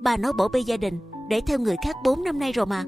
Ba nó bỏ bê gia đình để theo người khác 4 năm nay rồi mà.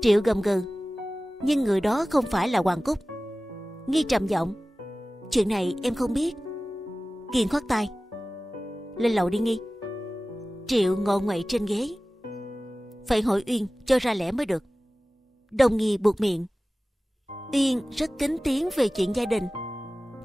Triệu gầm gừ. Nhưng người đó không phải là Hoàng Cúc. Nghi trầm giọng. Chuyện này em không biết. Kiên khoát tay. Lên lầu đi Nghi. Triệu ngồi ngoậy trên ghế. Phải hỏi Uyên cho ra lẽ mới được. Đồng Nghi buộc miệng. Uyên rất kính tiếng về chuyện gia đình.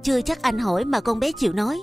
Chưa chắc anh hỏi mà con bé chịu nói.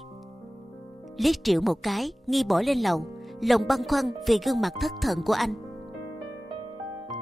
Liếc Triệu một cái, nghi bỏ lên lầu, lòng băn khoăn vì gương mặt thất thần của anh.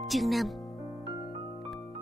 Chương năm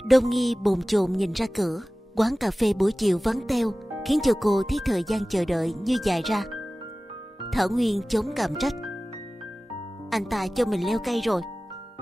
Đông Nghi bồn chồn nhìn ra cửa, quán cà phê buổi chiều vắng teo, khiến cho cô thấy thời gian chờ đợi như dài ra. Thảo Nguyên chống cảm trách. Anh ta cho mình leo cây rồi,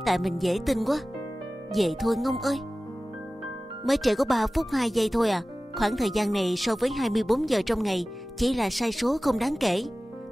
tại mình dễ tin quá. Vậy thôi ngông ơi. Mới trễ có 3 phút 2 giây thôi à. Khoảng thời gian này so với 24 giờ trong ngày chỉ là sai số không đáng kể.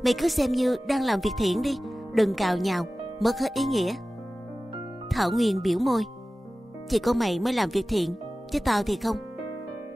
Mày cứ xem như đang làm việc thiện đi, đừng cào nhào, mất hết ý nghĩa. Thảo Nguyên biểu môi. Chỉ có mày mới làm việc thiện, chứ tao thì không.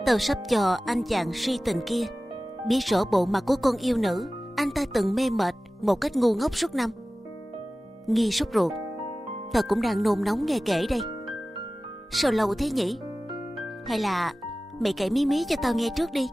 Tao sắp cho anh chàng suy tình kia biết rõ bộ mặt của con yêu nữ anh ta từng mê mệt một cách ngu ngốc suốt năm. Nghi sốt ruột, tao cũng đang nôn nóng nghe kể đây. Sao lâu thế nhỉ? Hay là mày kể mí mí cho tao nghe trước đi.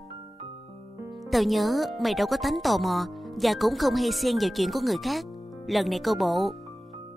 Tao nhớ mày đâu có tánh tò mò và cũng không hay xen vào chuyện của người khác. Lần này câu bộ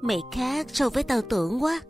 mày khác so với tao tưởng quá.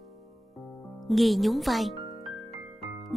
Nghi nhún vai.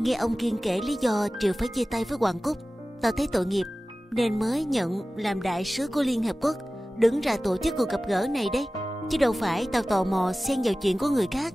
Nghe ông Kiên kể lý do Triệu phải chia tay với Hoàng Cúc, tao thấy tội nghiệp nên mới nhận làm đại sứ của Liên Hợp Quốc đứng ra tổ chức cuộc gặp gỡ này đấy. Chứ đâu phải tao tò mò xen vào chuyện của người khác.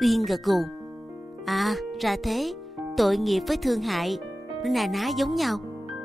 Uyên gật gù. À, ra thế, tội nghiệp với thương hại, nà ná giống nhau.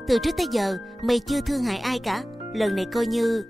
Từ trước tới giờ mày chưa thương hại ai cả, lần này coi như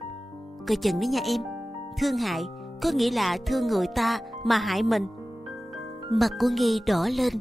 coi chừng đấy nha em. Thương hại có nghĩa là thương người ta mà hại mình. Mặt của Nghi đỏ lên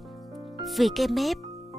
vì cái mép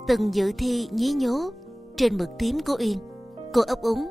từng dự thi nhí nhố trên mực tím của Uyên. Cô ấp úng.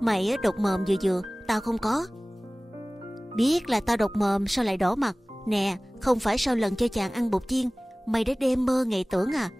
Mày độc mồm vừa vừa, tao không có. Biết là tao độc mồm sao lại đỏ mặt? Nè, không phải sau lần cho chàng ăn bột chiên, mày đã đêm mơ ngày tưởng à?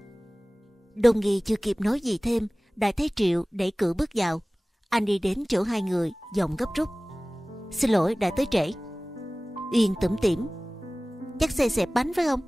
Đồng nghi chưa kịp nói gì thêm, đã thấy Triệu đẩy cửa bước vào. Anh đi đến chỗ hai người, giọng gấp rút. Xin lỗi đã tới trễ. Uyên tủm tỉm. Chắc xe xẹp bánh phải không?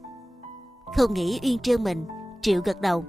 Không nghĩ Uyên trêu mình, Triệu gật đầu.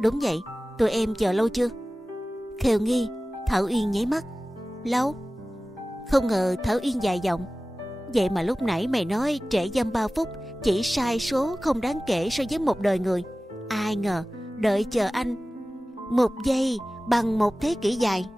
Đúng vậy, tụi em chờ lâu chưa? Khều nghi, Thảo Uyên nháy mắt. Lâu. Không ngờ Thảo Uyên dài giọng. Vậy mà lúc nãy mày nói trễ dăm 3 phút chỉ sai số không đáng kể so với một đời người. Ai ngờ đợi chờ anh một giây bằng một thế kỷ dài.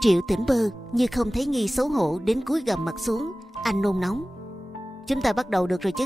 Triệu tỉnh bơ như không thấy nghi xấu hổ đến cúi gầm mặt xuống. Anh nôn nóng. Chúng ta bắt đầu được rồi chứ?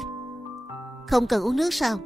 Không cần uống nước sao?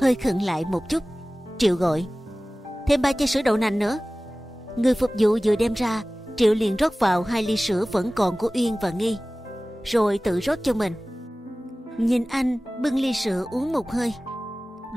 Hơi khựng lại một chút. Triệu gọi. Thêm ba chai sữa đậu nành nữa. Người phục vụ vừa đem ra, Triệu liền rót vào hai ly sữa vẫn còn của Uyên và Nghi, rồi tự rót cho mình. Nhìn anh bưng ly sữa uống một hơi.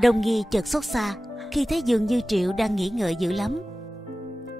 Đồng Nghi chợt xót xa khi thấy dường như Triệu đang nghĩ ngợi dữ lắm.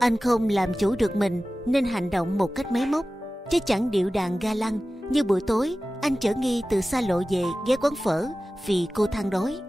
Anh không làm chủ được mình nên hành động một cách máy móc, chứ chẳng điệu đàn ga lăng như buổi tối anh chở Nghi từ xa lộ về ghé quán phở vì cô than đói.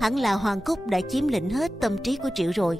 Hẳn là Hoàng Cúc đã chiếm lĩnh hết tâm trí của Triệu rồi.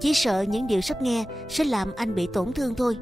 Chỉ sợ những điều sắp nghe sẽ làm anh bị tổn thương thôi.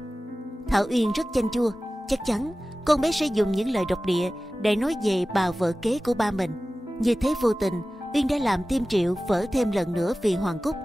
Thảo Uyên rất chanh chua, chắc chắn con bé sẽ dùng những lời độc địa để nói về bà vợ kế của ba mình. Như thế vô tình, Uyên đã làm tim Triệu vỡ thêm lần nữa vì Hoàng Cúc.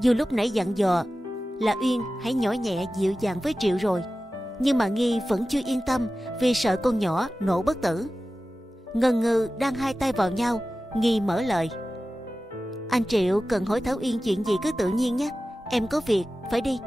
Dù lúc nãy dặn dò là Uyên hãy nhỏ nhẹ dịu dàng với Triệu rồi, nhưng mà Nghi vẫn chưa yên tâm vì sợ con nhỏ nổ bất tử. Ngần ngừ đang hai tay vào nhau, Nghi mở lời. Anh Triệu cần hỏi Thảo Yên chuyện gì cứ tự nhiên nhé, em có việc phải đi.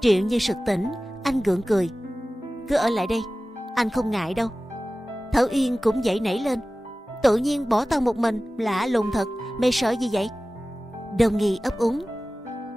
Triệu như sực tỉnh, anh gượng cười. Cứ ở lại đây, anh không ngại đâu. Thảo Yên cũng dậy nảy lên. Tự nhiên bỏ tao một mình, lạ lùng thật, mày sợ gì vậy? Đồng nghi ấp úng.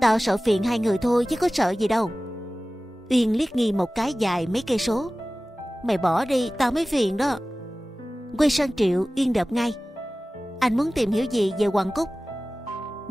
Tao sợ phiền hai người thôi chứ có sợ gì đâu. Uyên liếc nghi một cái dài mấy cây số. Mày bỏ đi, tao mới phiền đó. Quay sang Triệu, Uyên đập ngay. Anh muốn tìm hiểu gì về Hoàng Cúc?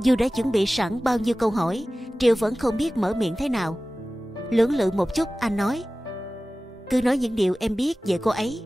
Dù đã chuẩn bị sẵn bao nhiêu câu hỏi, Triệu vẫn không biết mở miệng thế nào. Lưỡng lự một chút, anh nói: cứ nói những điều em biết về cô ấy.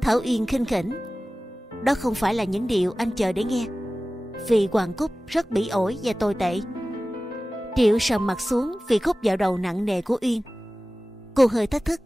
Thảo Uyên khinh khỉnh: đó không phải là những điều anh chờ để nghe. Vì Hoàng Cúc rất bỉ ổi và tồi tệ. Triệu sầm mặt xuống vì khúc dạo đầu nặng nề của Uyên. Cô hơi thách thức.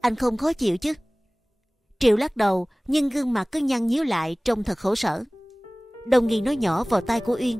Anh không khó chịu chứ? Triệu lắc đầu nhưng gương mặt cứ nhăn nhíu lại trông thật khổ sở. Đồng nghi nói nhỏ vào tai của Uyên.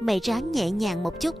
Mày ráng nhẹ nhàng một chút.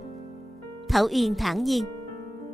Thảo Uyên thản nhiên.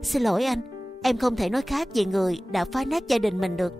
Xin lỗi anh, em không thể nói khác về người đã phá nát gia đình mình được.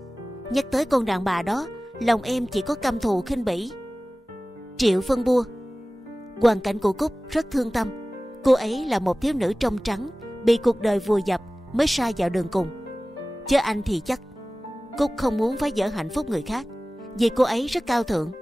Nhắc tới con đàn bà đó, lòng em chỉ có căm thù khinh bỉ. Triệu phân bua. Hoàn cảnh của Cúc rất thương tâm. Cô ấy là một thiếu nữ trong trắng, bị cuộc đời vùi dập mới sa vào đường cùng. Chứ anh thì chắc Cúc không muốn phá vỡ hạnh phúc người khác, vì cô ấy rất cao thượng.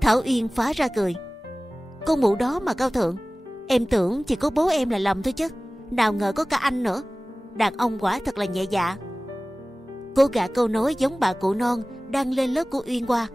Thảo Uyên phá ra cười. Con mụ đó mà cao thượng, em tưởng chỉ có bố em là lầm thôi chứ, nào ngờ có cả anh nữa. Đàn ông quả thật là nhẹ dạ. Cô gạ câu nói giống bà cụ non đang lên lớp của Uyên qua.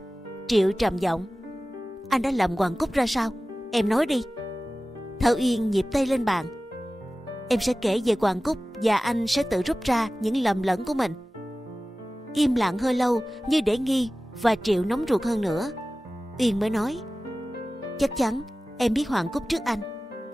Triệu trầm giọng. Anh đã lầm Hoàng Cúc ra sao? Em nói đi. Thảo Uyên nhịp tay lên bàn. Em sẽ kể về Hoàng Cúc và anh sẽ tự rút ra những lầm lẫn của mình. Im lặng hơi lâu như để nghi và Triệu nóng ruột hơn nữa. Uyên mới nói. Chắc chắn em biết Hoàng Cúc trước anh.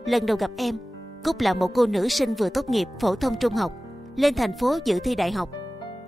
Lần đầu gặp em, Cúc là một cô nữ sinh vừa tốt nghiệp phổ thông trung học, lên thành phố dự thi đại học.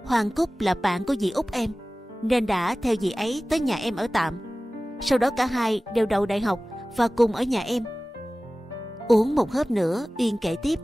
Hoàng Cúc là bạn của dì út em, nên đã theo dì ấy tới nhà em ở tạm. Sau đó cả hai đều đậu đại học và cùng ở nhà em. Uống một hớp nữa, Uyên kể tiếp.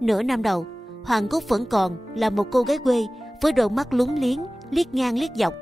Nửa năm đầu, Hoàng Cúc vẫn còn là một cô gái quê với đôi mắt lúng liếng, liếc ngang liếc dọc.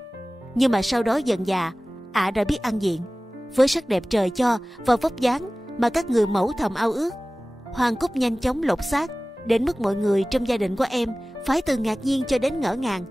Nhưng mà sau đó dần già, ả đã biết ăn diện. Với sắc đẹp trời cho và vóc dáng mà các người mẫu thầm ao ước, Hoàng Cúc nhanh chóng lột xác đến mức mọi người trong gia đình của em phải từ ngạc nhiên cho đến ngỡ ngàng.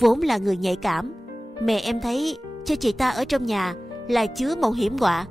Vốn là người nhạy cảm, mẹ em thấy cho chị ta ở trong nhà là chứa một hiểm họa,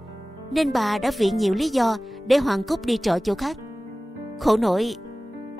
nên bà đã viện nhiều lý do để Hoàng Cúc đi trọ chỗ khác. Khổ nổi,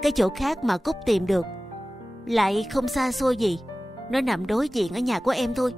cái chỗ khác mà Cúc tìm được lại không xa xôi gì, nó nằm đối diện ở nhà của em thôi.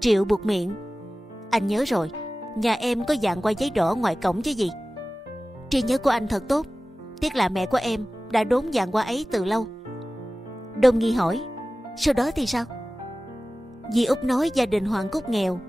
Triệu buộc miệng, anh nhớ rồi, nhà em có dạng qua giấy đỏ ngoài cổng chứ gì. Trí nhớ của anh thật tốt, tiếc là mẹ của em đã đốn dạng qua ấy từ lâu. Đông nghi hỏi, sau đó thì sao? Dì út nói gia đình Hoàng Cúc nghèo,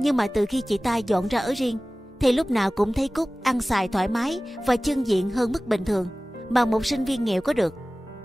nhưng mà từ khi chị ta dọn ra ở riêng, thì lúc nào cũng thấy Cúc ăn xài thoải mái và chân diện hơn mức bình thường mà một sinh viên nghèo có được,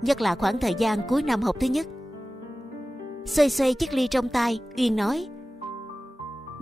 nhất là khoảng thời gian cuối năm học thứ nhất. Xoay xoay chiếc ly trong tay, Uyên nói: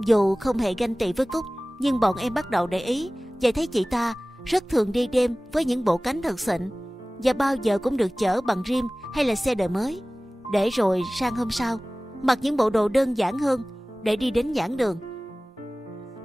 dù không hề ganh tị với Cúc, nhưng bọn em bắt đầu để ý và thấy chị ta rất thường đi đêm với những bộ cánh thật xịn và bao giờ cũng được chở bằng rim hay là xe đời mới. Để rồi sang hôm sau mặc những bộ đồ đơn giản hơn để đi đến giảng đường.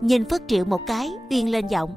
Nhìn Phất Triệu một cái, Uyên lên giọng.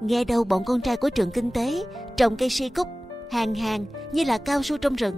Nghe đâu bọn con trai của trường kinh tế trồng cây si cúc hàng hàng như là cao su trong rừng.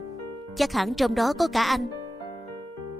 Chắc hẳn trong đó có cả anh.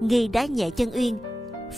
Nghi đá nhẹ chân Uyên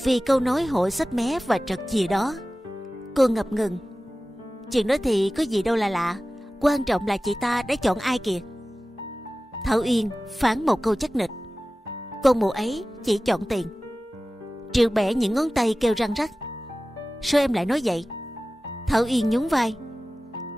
vì câu nói hội sách mé và trật gì đó. Cô ngập ngừng. Chuyện đó thì có gì đâu là lạ. Quan trọng là chị ta đã chọn ai kìa. Thảo Uyên phán một câu chắc nịch. Con mụ ấy chỉ chọn tiền. Triệu bẻ những ngón tay kêu răng rắc. Sao em lại nói vậy? Thảo yên nhún vai.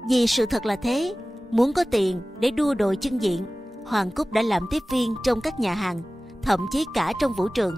Vì sự thật là thế, muốn có tiền để đua đội chân diện, Hoàng Cúc đã làm tiếp viên trong các nhà hàng, thậm chí cả trong vũ trường.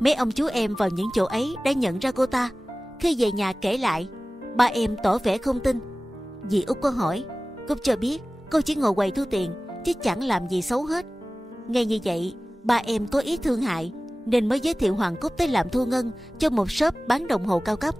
Mấy ông chú em vào những chỗ ấy đã nhận ra cô ta. Khi về nhà kể lại, ba em tỏ vẻ không tin. Dì út có hỏi, Cúc cho biết cô chỉ ngồi quầy thu tiền chứ chẳng làm gì xấu hết. Nghe như vậy, ba em có ý thương hại nên mới giới thiệu Hoàng Cúc tới làm thu ngân cho một shop bán đồng hồ cao cấp.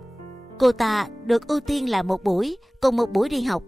Cô ta được ưu tiên là một buổi, còn một buổi đi học.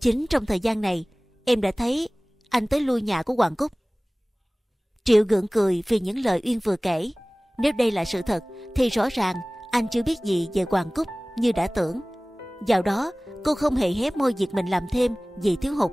Chính trong thời gian này, em đã thấy anh tới lui nhà của Hoàng Cúc. Triệu gượng cười vì những lời Uyên vừa kể. Nếu đây là sự thật, thì rõ ràng anh chưa biết gì về Hoàng Cúc như đã tưởng. Vào đó, cô không hề hé môi việc mình làm thêm vì thiếu hụt.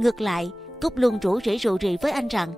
Ngược lại, Cúc luôn rủ rỉ rủ rỉ với anh rằng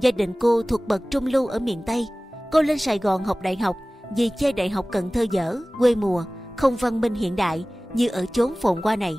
gia đình cô thuộc bậc trung lưu ở miền Tây. Cô lên Sài Gòn học đại học vì chê đại học Cần Thơ dở, quê mùa, không văn minh hiện đại như ở chốn phồn qua này.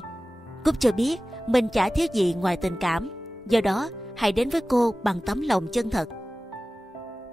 Cúc cho biết mình chả thiếu gì ngoài tình cảm, do đó hãy đến với cô bằng tấm lòng chân thật.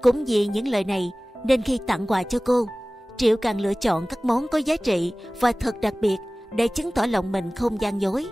Cũng vì những lời này nên khi tặng quà cho cô, Triệu càng lựa chọn các món có giá trị và thật đặc biệt để chứng tỏ lòng mình không gian dối.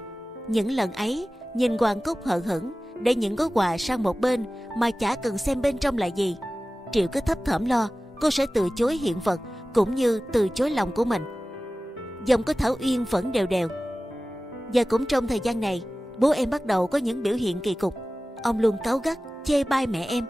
Những lần ấy, nhìn Hoàng Cúc hờ hững để những gói quà sang một bên mà chả cần xem bên trong là gì. Triệu cứ thấp thỏm lo cô sẽ từ chối hiện vật cũng như từ chối lòng của mình. Dòng của Thảo Uyên vẫn đều đều. Và cũng trong thời gian này, bố em bắt đầu có những biểu hiện kỳ cục. Ông luôn cáu gắt, chê bai mẹ em.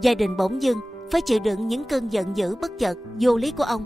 Gia đình bỗng dưng phải chịu đựng những cơn giận dữ bất chợt vô lý của ông.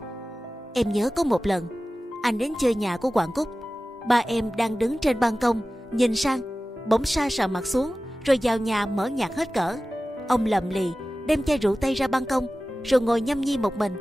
Em nhớ có một lần, anh đến chơi nhà của quảng Cúc, ba em đang đứng trên ban công nhìn sang, bỗng sa sờ mặt xuống rồi vào nhà mở nhạc hết cỡ. Ông lầm lì đem chai rượu tây ra ban công, rồi ngồi nhâm nhi một mình.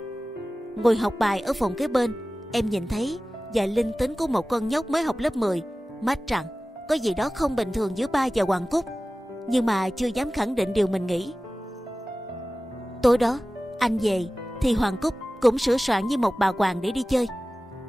Ngồi học bài ở phòng kế bên, em nhìn thấy và linh tính của một con nhóc mới học lớp 10 mách rằng có gì đó không bình thường giữa ba và Hoàng Cúc, nhưng mà chưa dám khẳng định điều mình nghĩ. Tối đó, anh về thì Hoàng Cúc cũng sửa soạn như một bà hoàng để đi chơi.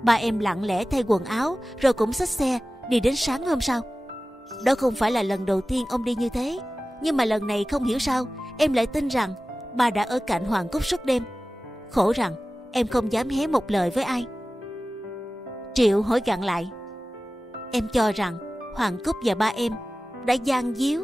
Ba em lặng lẽ thay quần áo rồi cũng xách xe đi đến sáng hôm sau. Đó không phải là lần đầu tiên ông đi như thế, nhưng mà lần này không hiểu sao em lại tin rằng bà đã ở cạnh Hoàng Cúc suốt đêm. Khổ rằng em không dám hé một lời với ai. Triệu hỏi gặn lại. Em cho rằng Hoàng Cúc và ba em đã gian díu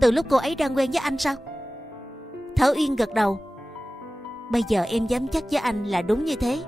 từ lúc cô ấy đang quen với anh sao? Thảo yên gật đầu. Bây giờ em dám chắc với anh là đúng như thế.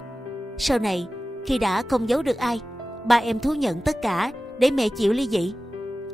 Sau này khi đã không giấu được ai, ba em thú nhận tất cả để mẹ chịu ly dị.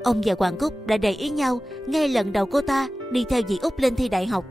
Ông và Hoàng Cúc đã để ý nhau ngay lần đầu cô ta đi theo dì út lên thi đại học.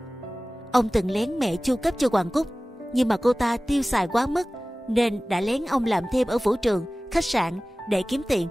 Ông từng lén mẹ chu cấp cho Hoàng Cúc, nhưng mà cô ta tiêu xài quá mức nên đã lén ông làm thêm ở vũ trường, khách sạn để kiếm tiền.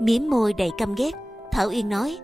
Mím môi đầy căm ghét, Thảo yên nói: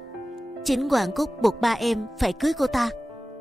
chính Hoàng Cúc buộc ba em phải cưới cô ta,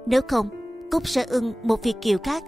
nếu không Cúc sẽ ưng một việc kiều khác.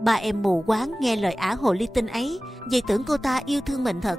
Ba em mù quáng nghe lời ả hồ ly tinh ấy, vì tưởng cô ta yêu thương mình thật.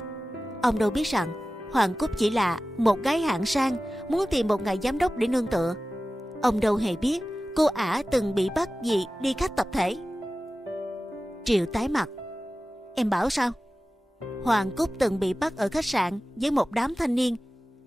Ông đâu biết rằng Hoàng Cúc chỉ là một gái hạng sang muốn tìm một ngày giám đốc để nương tựa. Ông đâu hề biết cô ả từng bị bắt vì đi khách tập thể. Triệu tái mặt. Em bảo sao? Hoàng Cúc từng bị bắt ở khách sạn với một đám thanh niên,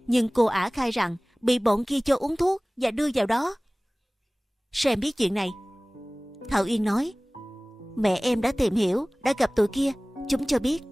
nhưng cô ả khai rằng bị bọn kia cho uống thuốc và đưa vào đó. Sao em biết chuyện này? Thảo Yên nói, mẹ em đã tìm hiểu, đã gặp tụi kia, chúng cho biết.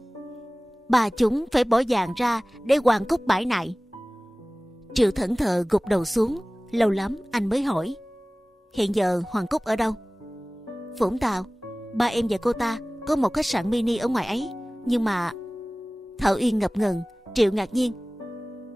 Bà chúng phải bỏ vàng ra để Hoàng Cúc bãi nại. Triệu thẫn thờ gục đầu xuống, lâu lắm anh mới hỏi. Hiện giờ Hoàng Cúc ở đâu? Vũng Tàu. Ba em và cô ta có một khách sạn mini ở ngoài ấy, nhưng mà Thảo Uyên ngập ngừng, Triệu ngạc nhiên.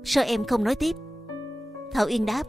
Sao em không nói tiếp? Thảo Uyên đáp.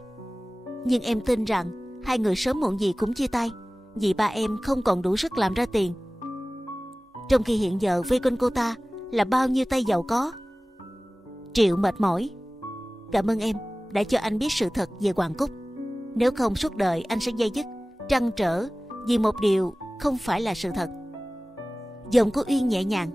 Nhưng em tin rằng hai người sớm muộn gì cũng chia tay, vì ba em không còn đủ sức làm ra tiền. Trong khi hiện giờ vây quanh cô ta là bao nhiêu tay giàu có. Triệu mệt mỏi. Cảm ơn em đã cho anh biết sự thật về Hoàng Cúc. Nếu không suốt đời anh sẽ dây dứt, trăn trở vì một điều không phải là sự thật. Giọng của Uyên nhẹ nhàng.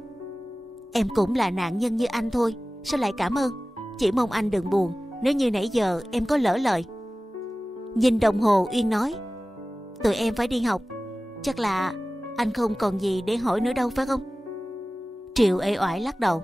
Em cũng là nạn nhân như anh thôi, sao lại cảm ơn? Chỉ mong anh đừng buồn nếu như nãy giờ em có lỡ lời. Nhìn đồng hồ Uyên nói, tụi em phải đi học, chắc là anh không còn gì để hỏi nữa đâu phải không? Triệu ê oải lắc đầu.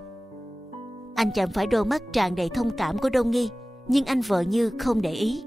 Anh chạm phải đôi mắt tràn đầy thông cảm của Đông Nghi, nhưng anh vợ như không để ý.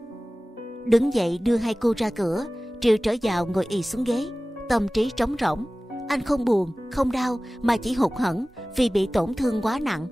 Đứng dậy đưa hai cô ra cửa, Triệu trở vào ngồi ì xuống ghế, tâm trí trống rỗng. Anh không buồn, không đau mà chỉ hụt hẫng vì bị tổn thương quá nặng.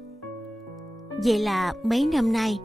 Vậy là mấy năm nay,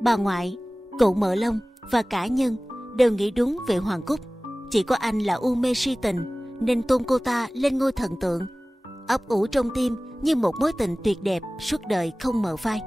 bà ngoại, cụ mợ long và cả nhân đều nghĩ đúng về Hoàng Cúc. Chỉ có anh là u mê si tình nên tôn cô ta lên ngôi thần tượng, ấp ủ trong tim như một mối tình tuyệt đẹp suốt đời không mờ phai.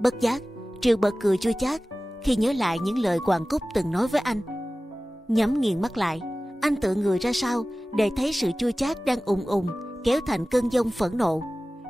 Bất giác, Triều bật cười chua chát khi nhớ lại những lời Hoàng Cúc từng nói với anh. Nhắm nghiền mắt lại, anh tự người ra sau để thấy sự chua chát đang ùng ùng kéo thành cơn giông phẫn nộ.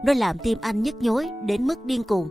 Nó làm tim anh nhức nhối đến mức điên cuồng.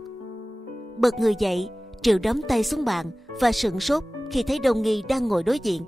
Bật người dậy, Triệu đấm tay xuống bàn và sững sốt khi thấy Đông Nghi đang ngồi đối diện.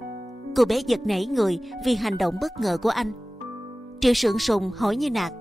Cô bé giật nảy người vì hành động bất ngờ của anh. Triệu sượng sùng hỏi như nạt.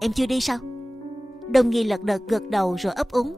Em chưa đi sao? Đông Nghi lật đật gật đầu rồi ấp úng.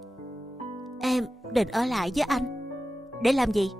Em định ở lại với anh. Để làm gì?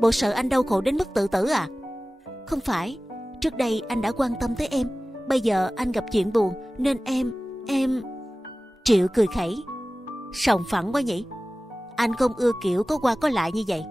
Bộ sợ anh đau khổ đến mức tự tử à? Không phải. Trước đây anh đã quan tâm tới em. Bây giờ anh gặp chuyện buồn nên em, em... Triệu cười khẩy. Sòng phẳng quá nhỉ? Anh không ưa kiểu có qua có lại như vậy.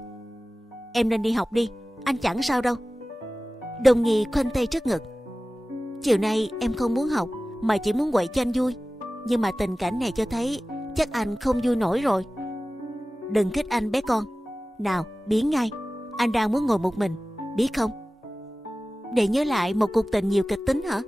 Em nên đi học đi, anh chẳng sao đâu. Đồng nghi khoanh tay trước ngực. Chiều nay em không muốn học mà chỉ muốn quậy cho anh vui. Nhưng mà tình cảnh này cho thấy chắc anh không vui nổi rồi. Đừng kích anh bé con. Nào biến ngay, anh đang muốn ngồi một mình, biết không? Để nhớ lại một cuộc tình nhiều kịch tính hả?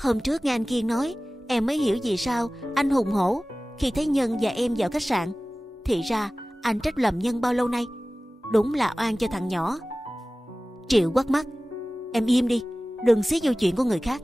Hôm trước nghe anh Kiên nói, em mới hiểu vì sao anh hùng hổ khi thấy Nhân và em vào khách sạn. Thì ra anh trách lầm Nhân bao lâu nay. Đúng là oan cho thằng nhỏ. Triệu quắt mắt, em im đi, đừng xí vô chuyện của người khác.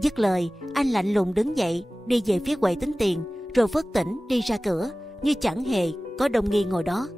Dứt lời, anh lạnh lùng đứng dậy, đi về phía quầy tính tiền, rồi phớt tỉnh đi ra cửa, như chẳng hề có đồng nghi ngồi đó.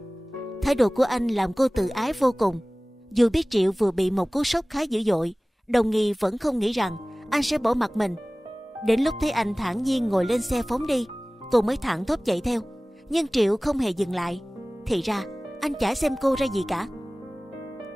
Thái độ của anh làm cô tự ái vô cùng. Dù biết Triệu vừa bị một cú sốc khá dữ dội, đồng nghi vẫn không nghĩ rằng anh sẽ bỏ mặt mình. Đến lúc thấy anh thản nhiên ngồi lên xe phóng đi, cô mới thẳng thốt chạy theo. Nhưng Triệu không hề dừng lại. Thì ra anh chả xem cô ra gì cả.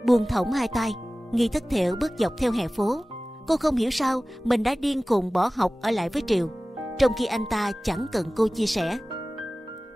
Buông thõng hai tay, nghi thất thểu bước dọc theo hè phố. Cô không hiểu sao mình đã điên cuồng bỏ học ở lại với Triệu, trong khi anh ta chẳng cần cô chia sẻ.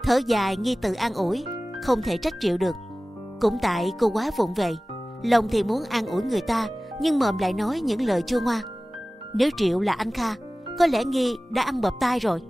Thở dài nghi tự an ủi, không thể trách Triệu được. Cũng tại cô quá vụng về, lòng thì muốn an ủi người ta, nhưng mồm lại nói những lời chua ngoa. Nếu Triệu là anh Kha, có lẽ nghi đã ăn bập tai rồi.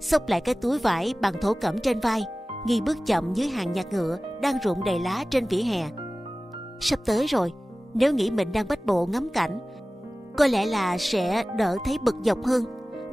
Xốc lại cái túi vải bằng thổ cẩm trên vai, nghi bước chậm dưới hàng nhạc ngựa đang rụng đầy lá trên vỉa hè. Sắp tới rồi, nếu nghĩ mình đang bách bộ ngắm cảnh, có lẽ là sẽ đỡ thấy bực dọc hơn.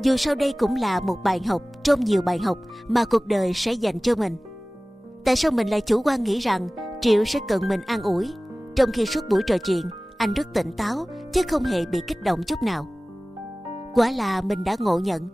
Dù sau đây cũng là một bài học trong nhiều bài học mà cuộc đời sẽ dành cho mình. Tại sao mình lại chủ quan nghĩ rằng Triệu sẽ cần mình an ủi, trong khi suốt buổi trò chuyện anh rất tỉnh táo chứ không hề bị kích động chút nào. Quả là mình đã ngộ nhận.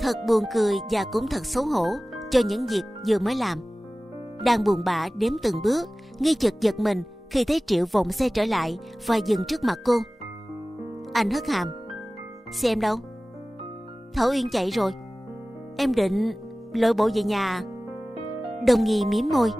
Thật buồn cười và cũng thật xấu hổ cho những việc vừa mới làm. Đang buồn bã đếm từng bước, nghi chợt giật mình khi thấy Triệu vòng xe trở lại và dừng trước mặt cô. Anh hất hàm. Xem đâu? Thảo Uyên chạy rồi. Em định lội bộ về nhà à? Đồng nghi mím môi.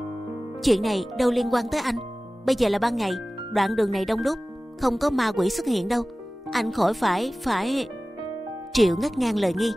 Chuyện này đâu liên quan tới anh. Bây giờ là ban ngày, đoạn đường này đông đúc, không có ma quỷ xuất hiện đâu. Anh khỏi phải phải. Triệu ngắt ngang lời nghi.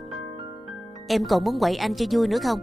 Em còn muốn quậy anh cho vui nữa không?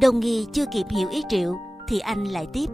Đồng nghi chưa kịp hiểu ý Triệu thì anh lại tiếp.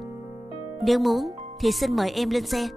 Nếu muốn thì xin mời em lên xe.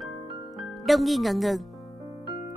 Đông nghi ngần ngừng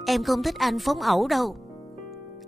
Em không thích anh phóng ẩu đâu.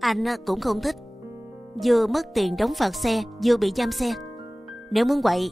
Anh cũng không thích. Vừa mất tiền đóng phạt xe, vừa bị giam xe. Nếu muốn quậy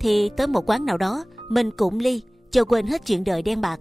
thì tới một quán nào đó mình cũng ly cho quên hết chuyện đời đen bạc.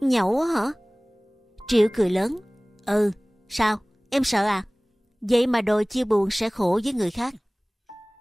Nhậu hả? Triệu cười lớn. Ừ, sao? Em sợ à? Vậy mà đòi chia buồn sẽ khổ với người khác.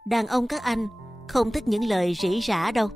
Đàn ông các anh không thích những lời rỉ rả đâu.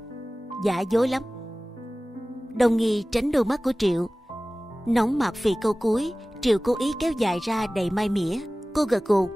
Giả dối lắm. Đồng nghi tránh đôi mắt của Triệu. Nóng mặt vì câu cuối, Triệu cố ý kéo dài ra đầy mai mỉa. Cô gật gù.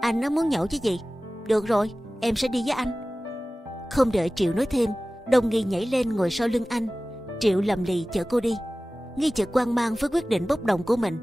Anh nó muốn nhậu chứ gì? Được rồi, em sẽ đi với anh. Không đợi Triệu nói thêm, Đồng nghi nhảy lên ngồi sau lưng anh. Triệu lầm lì chở cô đi. Nghi chợt quan mang với quyết định bốc đồng của mình.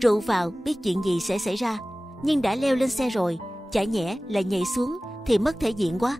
Rượu vào biết chuyện gì sẽ xảy ra, nhưng đã leo lên xe rồi, chả nhẽ lại nhảy xuống thì mất thể diện quá.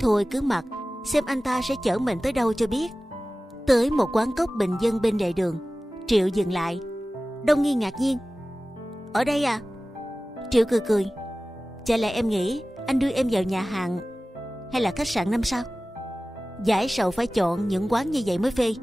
Thôi cứ mặc, xem anh ta sẽ chở mình tới đâu cho biết. Tới một quán cốc bình dân bên lề đường, Triệu dừng lại. Đông nghi ngạc nhiên. Ở đây à? Triệu cười cười. Chả lẽ em nghĩ anh đưa em vào nhà hàng hay là khách sạn năm sao? Giải sầu phải chọn những quán như vậy mới phê.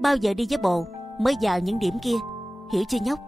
Bao giờ đi với bộ mới vào những điểm kia, hiểu chưa nhóc?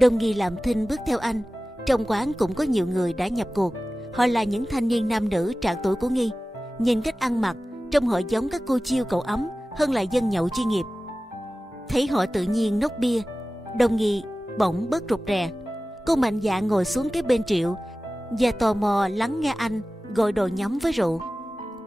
Đông nghi làm thinh bước theo anh. Trong quán cũng có nhiều người đã nhập cuộc. Họ là những thanh niên nam nữ trạng tuổi của nghi. Nhìn cách ăn mặc, trong họ giống các cô chiêu cậu ấm hơn là dân nhậu chuyên nghiệp. Thấy họ tự nhiên nốc bia, đồng nghi bỗng bớt rụt rè. Cô mạnh dạn ngồi xuống cái bên triệu và tò mò lắng nghe anh gọi đồ nhắm với rượu.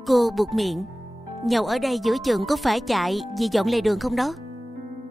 Cô buộc miệng, nhậu ở đây giữa chừng có phải chạy vì dọn lề đường không đó?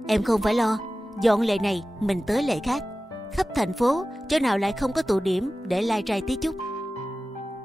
Em không phải lo, dọn lề này mình tới lề khác. Khắp thành phố, chỗ nào lại không có tụ điểm để lai rai tí chút.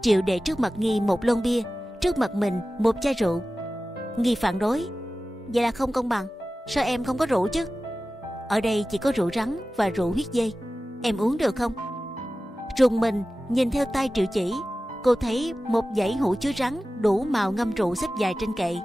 Triệu để trước mặt Nghi một lon bia, trước mặt mình một chai rượu. Nghi phản đối, vậy là không công bằng. Sao em không có rượu chứ? Ở đây chỉ có rượu rắn và rượu huyết dây. Em uống được không? Rùng mình nhìn theo tay Triệu chỉ, cô thấy một dãy hũ chứa rắn đủ màu ngâm rượu xếp dài trên kệ.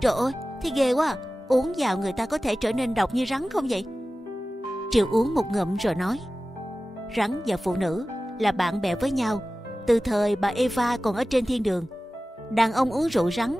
Trời ơi, thì ghê quá! À. Uống vào người ta có thể trở nên độc như rắn không vậy? Triệu uống một ngụm rồi nói: Rắn và phụ nữ là bạn bè với nhau từ thời bà Eva còn ở trên thiên đường. Đàn ông uống rượu rắn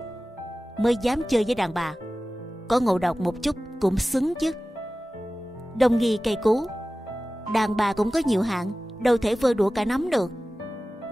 mới dám chơi với đàn bà. Có ngộ độc một chút cũng xứng chứ. Đồng nghi cây cú. Đàn bà cũng có nhiều hạng, đâu thể vơ đũa cả nắm được.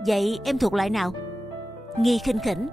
Vậy em thuộc loại nào? Nghi khinh khỉnh.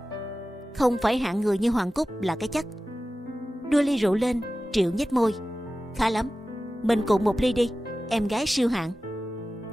Không phải hạng người như Hoàng Cúc là cái chắc. Đưa ly rượu lên, Triệu nhếch môi. Khá lắm, mình cùng một ly đi, em gái siêu hạng.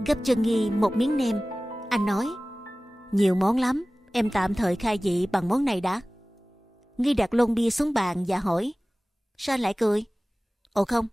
Gấp cho Nghi một miếng nem, anh nói. Nhiều món lắm, em tạm thời khai vị bằng món này đã. Nghi đặt lon bia xuống bàn và hỏi. Sao anh lại cười? Ồ không,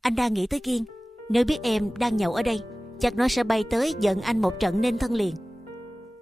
anh đang nghĩ tới Kiên. Nếu biết em đang nhậu ở đây, chắc nó sẽ bay tới giận anh một trận nên thân liền.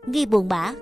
Nghi buồn bã.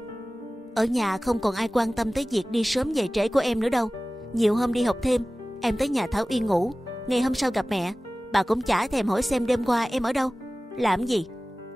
Ở nhà không còn ai quan tâm tới việc đi sớm về trễ của em nữa đâu. Nhiều hôm đi học thêm, em tới nhà Thảo yên ngủ. Ngày hôm sau gặp mẹ, bà cũng chả thèm hỏi xem đêm qua em ở đâu, làm gì.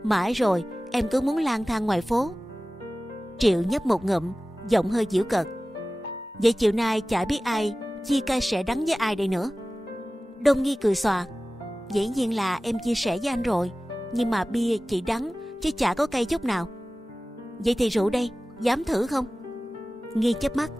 Mãi rồi em cứ muốn lang thang ngoài phố. Triệu nhấp một ngụm, giọng hơi giễu cợt. Vậy chiều nay chả biết ai chia cay sẻ đắng với ai đây nữa. Đông Nghi cười xòa. Dĩ nhiên là em chia sẻ với anh rồi, nhưng mà bia chỉ đắng chứ chả có cay chút nào. Vậy thì rượu đây, dám thử không? Nghi chớp mắt.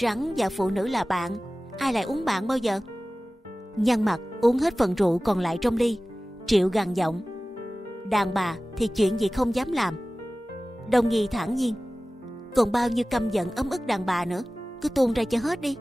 Rắn và phụ nữ là bạn, ai lại uống bạn bao giờ? Nhăn mặt uống hết phần rượu còn lại trong ly. Triệu gằn giọng. Đàn bà thì chuyện gì không dám làm. Đông Nghi thản nhiên. Còn bao nhiêu căm giận ấm ức đàn bà nữa, cứ tuôn ra cho hết đi.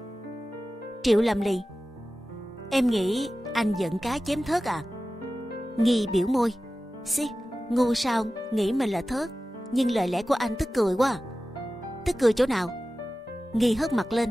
Triệu làm lì. Em nghĩ anh giận cá chém thớt à? Nghi biểu môi. Xí, ngu sao nghĩ mình là thớt, nhưng lời lẽ của anh tức cười quá. À. Tức cười chỗ nào? Nghi hất mặt lên.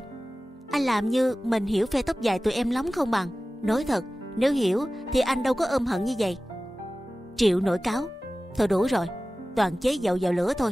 Anh làm như mình hiểu phe tóc dài tụi em lắm không bằng. Nói thật, nếu hiểu thì anh đâu có ôm hận như vậy. Triệu nổi cáo. Thôi đủ rồi, toàn chế dầu vào lửa thôi.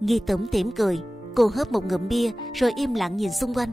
Nghi tủm tỉm cười, cô hớp một ngụm bia rồi im lặng nhìn xung quanh.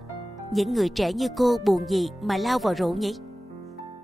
Những người trẻ như cô buồn gì mà lao vào rượu nhỉ?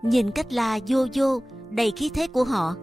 Nhìn cách la vô vô đầy khí thế của họ,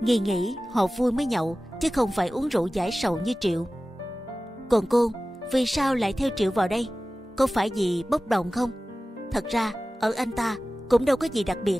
nghi nghĩ họ vui mới nhậu chứ không phải uống rượu giải sầu như Triệu. Còn cô, vì sao lại theo Triệu vào đây? Có phải gì bốc đồng không? Thật ra ở anh ta cũng đâu có gì đặc biệt.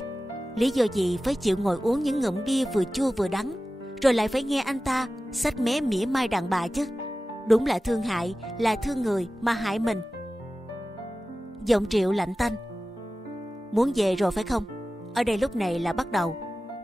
Lý do gì phải chịu ngồi uống những ngụm bia vừa chua vừa đắng, rồi lại phải nghe anh ta sách mé mỉa mai đàn bà chứ? Đúng là thương hại, là thương người mà hại mình. Giọng Triệu lạnh tanh. Muốn về rồi phải không? Ở đây lúc này là bắt đầu.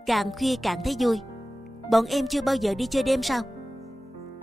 Càng khuya càng thấy vui. Bọn em chưa bao giờ đi chơi đêm sao?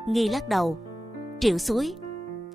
Nghi lắc đầu. Triệu suối.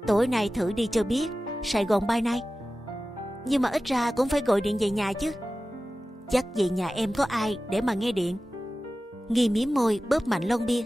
Tối nay thử đi cho biết. Sài Gòn bay nay. Nhưng mà ít ra cũng phải gọi điện về nhà chứ. Chắc về nhà em có ai để mà nghe điện. Nghi mím môi bóp mạnh lon bia.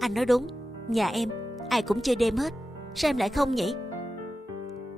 Anh nói đúng. Nhà em ai cũng chơi đêm hết. Sao em lại không nhỉ?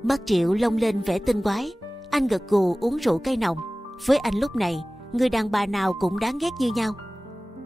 Mắt Triệu lông lên vẻ tinh quái. Anh gật gù uống rượu cây nồng. Với anh lúc này, người đàn bà nào cũng đáng ghét như nhau.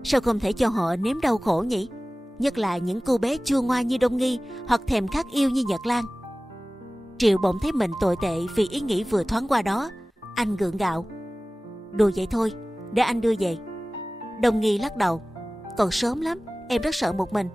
Sao không thể cho họ nếm đau khổ nhỉ? Nhất là những cô bé chua ngoa như Đông Nghi hoặc thèm khát yêu như Nhật Lan. Triệu bỗng thấy mình tồi tệ vì ý nghĩ vừa thoáng qua đó. Anh gượng gạo. Đùa vậy thôi, để anh đưa về. Đông Nghi lắc đầu. Còn sớm lắm, em rất sợ một mình.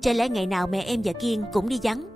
Chả lẽ ngày nào mẹ em và Kiên cũng đi vắng?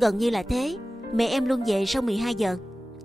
Gần như là thế, mẹ em luôn về sau 12 giờ.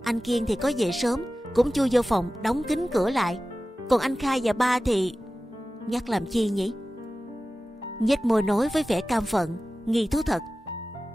Anh Kiên thì có về sớm, cũng chui vô phòng đóng kín cửa lại. Còn anh Khai và ba thì nhắc làm chi nhỉ? nhếch môi nói với vẻ cam phận, nghi thú thật.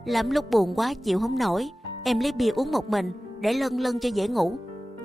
Lắm lúc buồn quá chịu không nổi, em lấy bia uống một mình để lân lân cho dễ ngủ.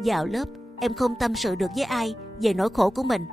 Vào lớp em không tâm sự được với ai về nỗi khổ của mình.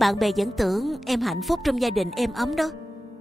Bạn bè vẫn tưởng em hạnh phúc trong gia đình êm ấm đó.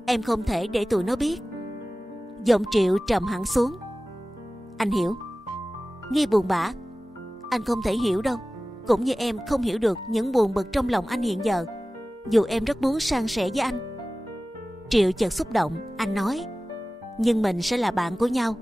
Em không thể để tụi nó biết. Giọng Triệu trầm hẳn xuống. Anh hiểu. Nghi buồn bã. Anh không thể hiểu đâu. Cũng như em không hiểu được những buồn bực trong lòng anh hiện giờ. Dù em rất muốn san sẻ với anh. Triệu chợt xúc động, anh nói. Nhưng mình sẽ là bạn của nhau.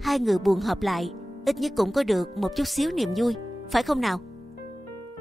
Hai người buồn hợp lại, ít nhất cũng có được một chút xíu niềm vui, phải không nào?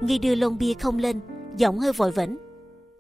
Nghi đưa lon bia không lên, giọng hơi vội vĩnh.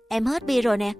Em hết bia rồi nè.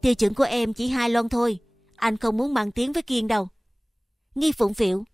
Tiêu chuẩn của em chỉ hai lon thôi, anh không muốn mang tiếng với Kiên đâu. Nghi phụng phiệu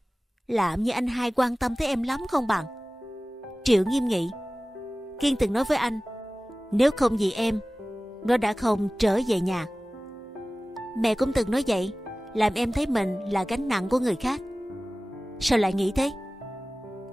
làm như anh hai quan tâm tới em lắm không bằng. Triệu nghiêm nghị, Kiên từng nói với anh, nếu không vì em, nó đã không trở về nhà. Mẹ cũng từng nói vậy, làm em thấy mình là gánh nặng của người khác. Sao lại nghĩ thế?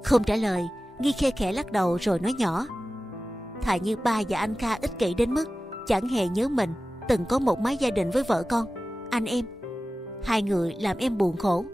Không trả lời, Nghi khe khẽ lắc đầu rồi nói nhỏ. Thà như ba và anh Kha ích kỷ đến mức chẳng hề nhớ mình từng có một mái gia đình với vợ con, anh em. Hai người làm em buồn khổ,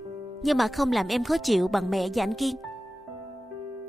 nhưng mà không làm em khó chịu bằng mẹ và anh Kiên.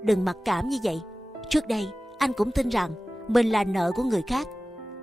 Đừng mặc cảm như vậy. Trước đây, anh cũng tin rằng mình là nợ của người khác.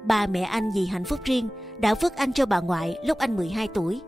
Ba mẹ anh vì hạnh phúc riêng đã vứt anh cho bà ngoại lúc anh 12 tuổi.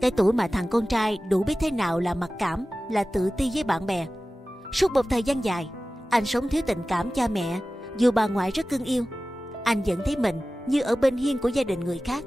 Cái tuổi mà thằng con trai đủ biết thế nào là mặc cảm, là tự ti với bạn bè. Suốt một thời gian dài, anh sống thiếu tình cảm cha mẹ, dù bà ngoại rất cưng yêu. Anh vẫn thấy mình như ở bên hiên của gia đình người khác.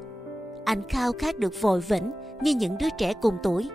Anh khao khát được vội vĩnh như những đứa trẻ cùng tuổi,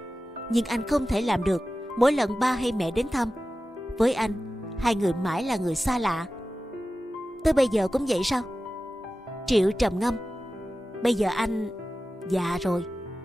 nhưng anh không thể làm được mỗi lần ba hay mẹ đến thăm. Với anh, hai người mãi là người xa lạ. Tới bây giờ cũng vậy sao? Triệu trầm ngâm. Bây giờ anh già rồi,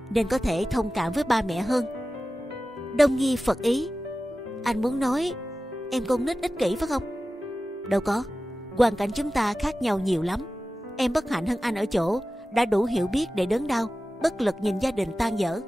nên có thể thông cảm với ba mẹ hơn. Đông nghi phật ý. Anh muốn nói em con nít ích kỷ phải không? Đâu có, hoàn cảnh chúng ta khác nhau nhiều lắm. Em bất hạnh hơn anh ở chỗ đã đủ hiểu biết để đớn đau, bất lực nhìn gia đình tan vỡ.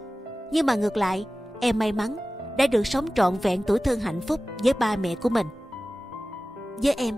Nhưng mà ngược lại, em may mắn đã được sống trọn vẹn tuổi thơ hạnh phúc với ba mẹ của mình. Với em,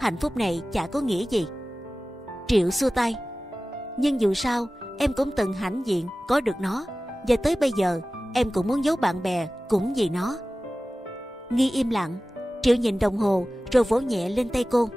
hạnh phúc này chả có nghĩa gì. Triệu xua tay. Nhưng dù sao, em cũng từng hãnh diện có được nó, và tới bây giờ em cũng muốn giấu bạn bè cũng vì nó. Nghi im lặng, Triệu nhìn đồng hồ rồi vỗ nhẹ lên tay cô.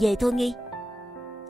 Về thôi Nghi.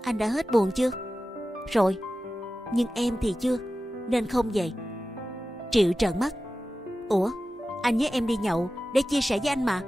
Anh đã hết buồn chưa? Rồi, nhưng em thì chưa, nên không vậy. Triệu trợn mắt. Ủa, anh nhớ em đi nhậu để chia sẻ với anh mà.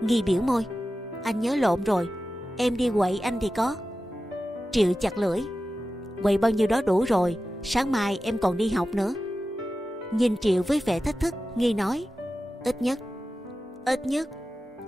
Nghi biểu môi. Anh nhớ lộn rồi, em đi quậy anh thì có. Triệu chặt lưỡi. Quậy bao nhiêu đó đủ rồi, sáng mai em còn đi học nữa. Nhìn Triệu với vẻ thách thức, Nghi nói. Ít nhất, ít nhất,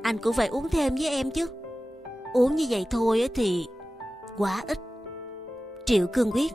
anh cũng phải uống thêm với em chứ. Uống như vậy thôi thì quá ít. Triệu cương quyết.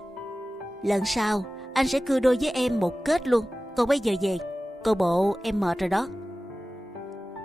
Lần sau anh sẽ cưa đôi với em một kết luôn. Còn bây giờ về, cô bộ em mệt rồi đó.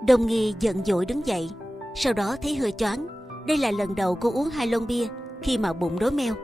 Đồng nghi giận dỗi đứng dậy, sau đó thấy hơi choáng. Đây là lần đầu cô uống hai lon bia khi mà bụng đói meo.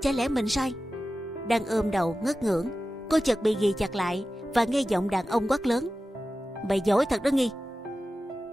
Chả lẽ mình sai? Đang ôm đầu ngất ngưỡng, cô chợt bị ghi chặt lại và nghe giọng đàn ông quát lớn. Bày dối thật đó nghi.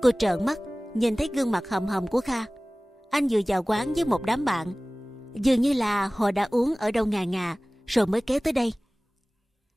Cô trợn mắt, nhìn thấy gương mặt hầm hầm của Kha. Anh vừa vào quán với một đám bạn, dường như là họ đã uống ở đâu ngà ngà rồi mới kéo tới đây.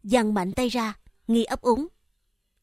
Giằng mạnh tay ra, nghi ấp úng.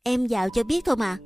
Em vào cho biết thôi mà.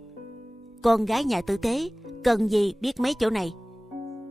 Con gái nhà tử tế cần gì biết mấy chỗ này.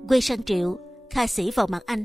Quy sân Triệu, Kha sĩ vào mặt anh.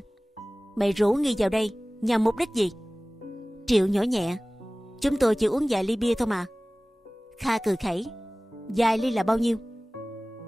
Mày rủ nghi vào đây nhằm mục đích gì? Triệu nhỏ nhẹ. Chúng tôi chỉ uống vài ly bia thôi mà. Kha cười khẩy. Vài ly là bao nhiêu?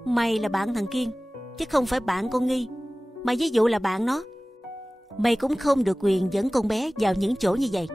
Mày là bạn thằng Kiên, chứ không phải bạn con Nghi. Mà ví dụ là bạn nó. Mày cũng không được quyền dẫn con bé vào những chỗ như vậy.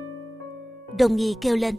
Đồng nghi kêu lên.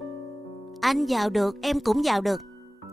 Anh vào được, em cũng vào được.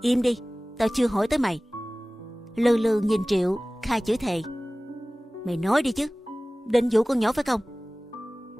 Im đi, tao chưa hỏi tới mày. Lư lư nhìn Triệu, khai chữ thề. Mày nói đi chứ, định dụ con nhỏ phải không?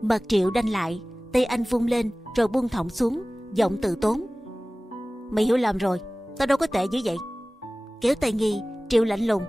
Mặt Triệu đanh lại, tay anh vung lên rồi buông thõng xuống, giọng tự tốn. Mày hiểu lầm rồi, tao đâu có tệ như vậy. Kéo tay nghi, Triệu lạnh lùng.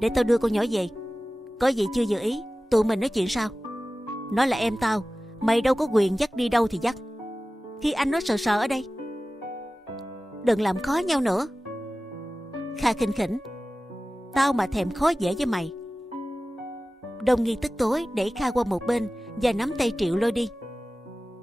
Để tao đưa con nhỏ về. Có gì chưa vừa ý, tụi mình nói chuyện sao? Nó là em tao, mày đâu có quyền dắt đi đâu thì dắt. Khi anh nói sợ sợ ở đây. Đừng làm khó nhau nữa. Kha khinh khỉnh. Tao mà thèm khó dễ với mày. Đồng nghi tức tối đẩy Kha qua một bên và nắm tay Triệu lôi đi.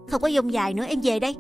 Không có dông dài nữa em về đây.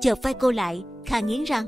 Chợp vai cô lại, Kha nghiến răng.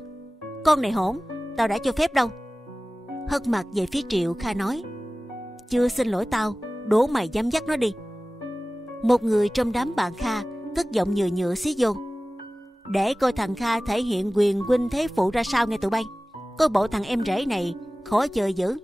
Con này hỗn, tao đã cho phép đâu. Hất mặt về phía Triệu Kha nói. Chưa xin lỗi tao, đố mày dám dắt nó đi. Một người trong đám bạn Kha cất giọng nhựa nhựa xí vô. Để coi thằng Kha thể hiện quyền huynh thế phụ ra sao nghe tụi bay. Coi bộ thằng em rể này khó chơi dữ.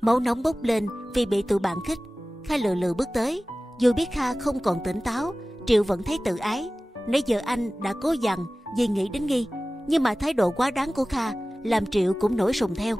Máu nóng bốc lên vì bị tụi bạn khích. Kha lừ lừ bước tới. Dù biết Kha không còn tỉnh táo, Triệu vẫn thấy tự ái. Nãy giờ anh đã cố dằn vì nghĩ đến nghi, nhưng mà thái độ quá đáng của Kha làm Triệu cũng nổi sùng theo.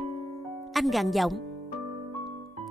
Anh gằn giọng.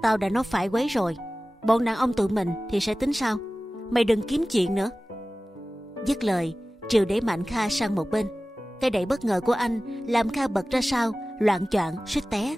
Tao đã nói phải quấy rồi. Bọn đàn ông tụi mình thì sẽ tính sao? Mày đừng kiếm chuyện nữa. Dứt lời, Triệu đẩy mạnh Kha sang một bên. Cái đẩy bất ngờ của anh làm Kha bật ra sau, loạn choạng suýt té.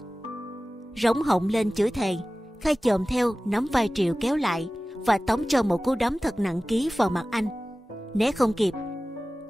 Rống họng lên chửi thề, Kha chồm theo nắm vai Triệu kéo lại và tống cho một cú đấm thật nặng ký vào mặt anh. Né không kịp,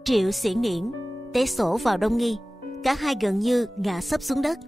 Triệu xỉn niễn té sổ vào đông nghi, cả hai gần như ngã sấp xuống đất.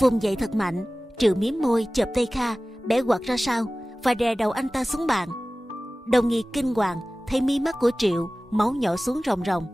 Phun dậy thật mạnh, Triệu miếm môi chợp tay Kha, bẻ quạt ra sau và đè đầu anh ta xuống bàn. đồng nghi kinh hoàng thấy mí mắt của Triệu máu nhỏ xuống ròng ròng.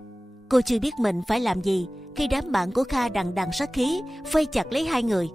Cô chưa biết mình phải làm gì khi đám bạn của Kha đằng đằng sát khí vây chặt lấy hai người.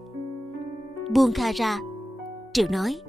Buông Kha ra, Triệu nói: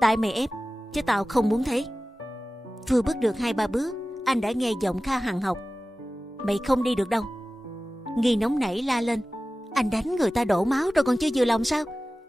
Tại mày ép, chứ tao không muốn thấy Vừa bước được hai ba bước, anh đã nghe giọng Kha hằng học: Mày không đi được đâu. Nghi nóng nảy la lên: Anh đánh người ta đổ máu rồi còn chưa vừa lòng sao?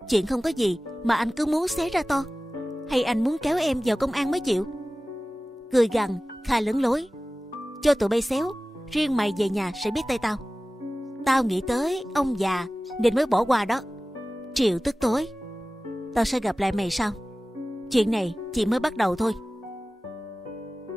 Chuyện không có gì mà anh cứ muốn xé ra to. Hay anh muốn kéo em vào công an mới chịu? Cười gằn, Kha lớn lối: Cho tụi bay xéo, riêng mày về nhà sẽ biết tay tao. Tao nghĩ tới ông già nên mới bỏ qua đó. Triệu tức tối. Tao sẽ gặp lại mày sau. Chuyện này chỉ mới bắt đầu thôi.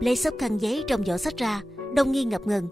lấy xấp khăn giấy trong giỏ sách ra. Đông nghi ngập ngừng.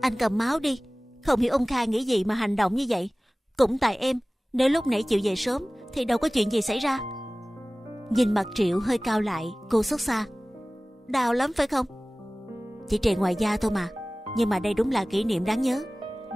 Anh cầm máu đi. Không hiểu ông Kha nghĩ gì mà hành động như vậy. Cũng tại em. Nếu lúc nãy chịu về sớm thì đâu có chuyện gì xảy ra. Nhìn mặt Triệu hơi cao lại, cô xót xa. Đau lắm phải không? Chỉ trề ngoài da thôi mà. Nhưng mà đây đúng là kỷ niệm đáng nhớ.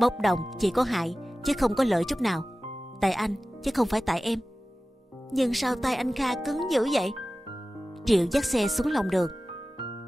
Bốc đồng chỉ có hại chứ không có lợi chút nào. Tại anh chứ không phải tại em. Nhưng sao tay anh Kha cứng dữ vậy? Triệu dắt xe xuống lòng đường.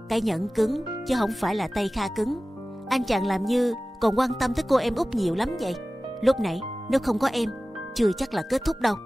Cái nhẫn cứng chứ không phải là tay Kha cứng. Anh chàng làm như còn quan tâm tới cô em út nhiều lắm vậy. Lúc nãy nếu không có em, chưa chắc là kết thúc đâu.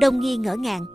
Đông Nghi ngỡ ngàng.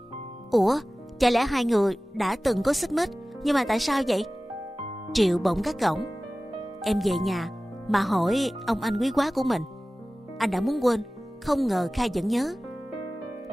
Ủa, chả lẽ hai người đã từng có xích mích, nhưng mà tại sao vậy? Triệu bỗng gắt gỏng. Em về nhà mà hỏi ông anh quý quá của mình. Anh đã muốn quên, không ngờ khai vẫn nhớ.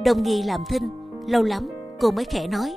Đông Nghi làm thinh, lâu lắm cô mới khẽ nói.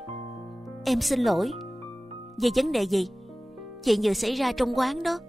Em xin lỗi. Về vấn đề gì? Chuyện vừa xảy ra trong quán đó.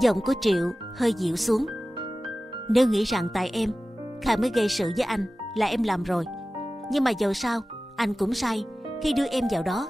Giọng của Triệu hơi dịu xuống. Nếu nghĩ rằng tại em, Kha mới gây sự với anh là em làm rồi. Nhưng mà dầu sao, anh cũng sai khi đưa em vào đó.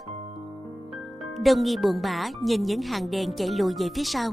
Đông nghi buồn bã nhìn những hàng đèn chạy lùi về phía sau.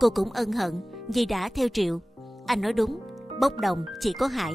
Cô cũng ân hận vì đã theo Triệu. Anh nói đúng, bốc đồng chỉ có hại.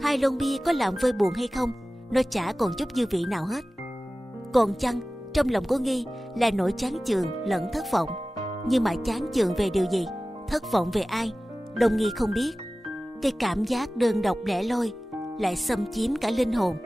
Hai lon bia có làm vơi buồn hay không, nó chả còn chút dư vị nào hết. Còn chăng trong lòng của nghi là nỗi chán chường lẫn thất vọng. Nhưng mà chán chường về điều gì, thất vọng về ai, Đông nghi không biết thì cảm giác đơn độc lẻ loi lại xâm chiếm cả linh hồn.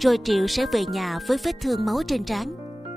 Rồi Triệu sẽ về nhà với vết thương máu trên trán.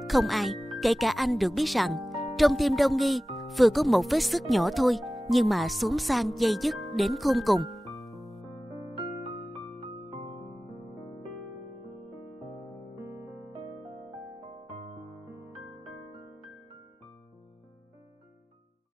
Không ai, kể cả anh được biết rằng trong tim Đông Nghi vừa có một vết sức nhỏ thôi, nhưng mà xuống sang dây dứt đến khôn cùng.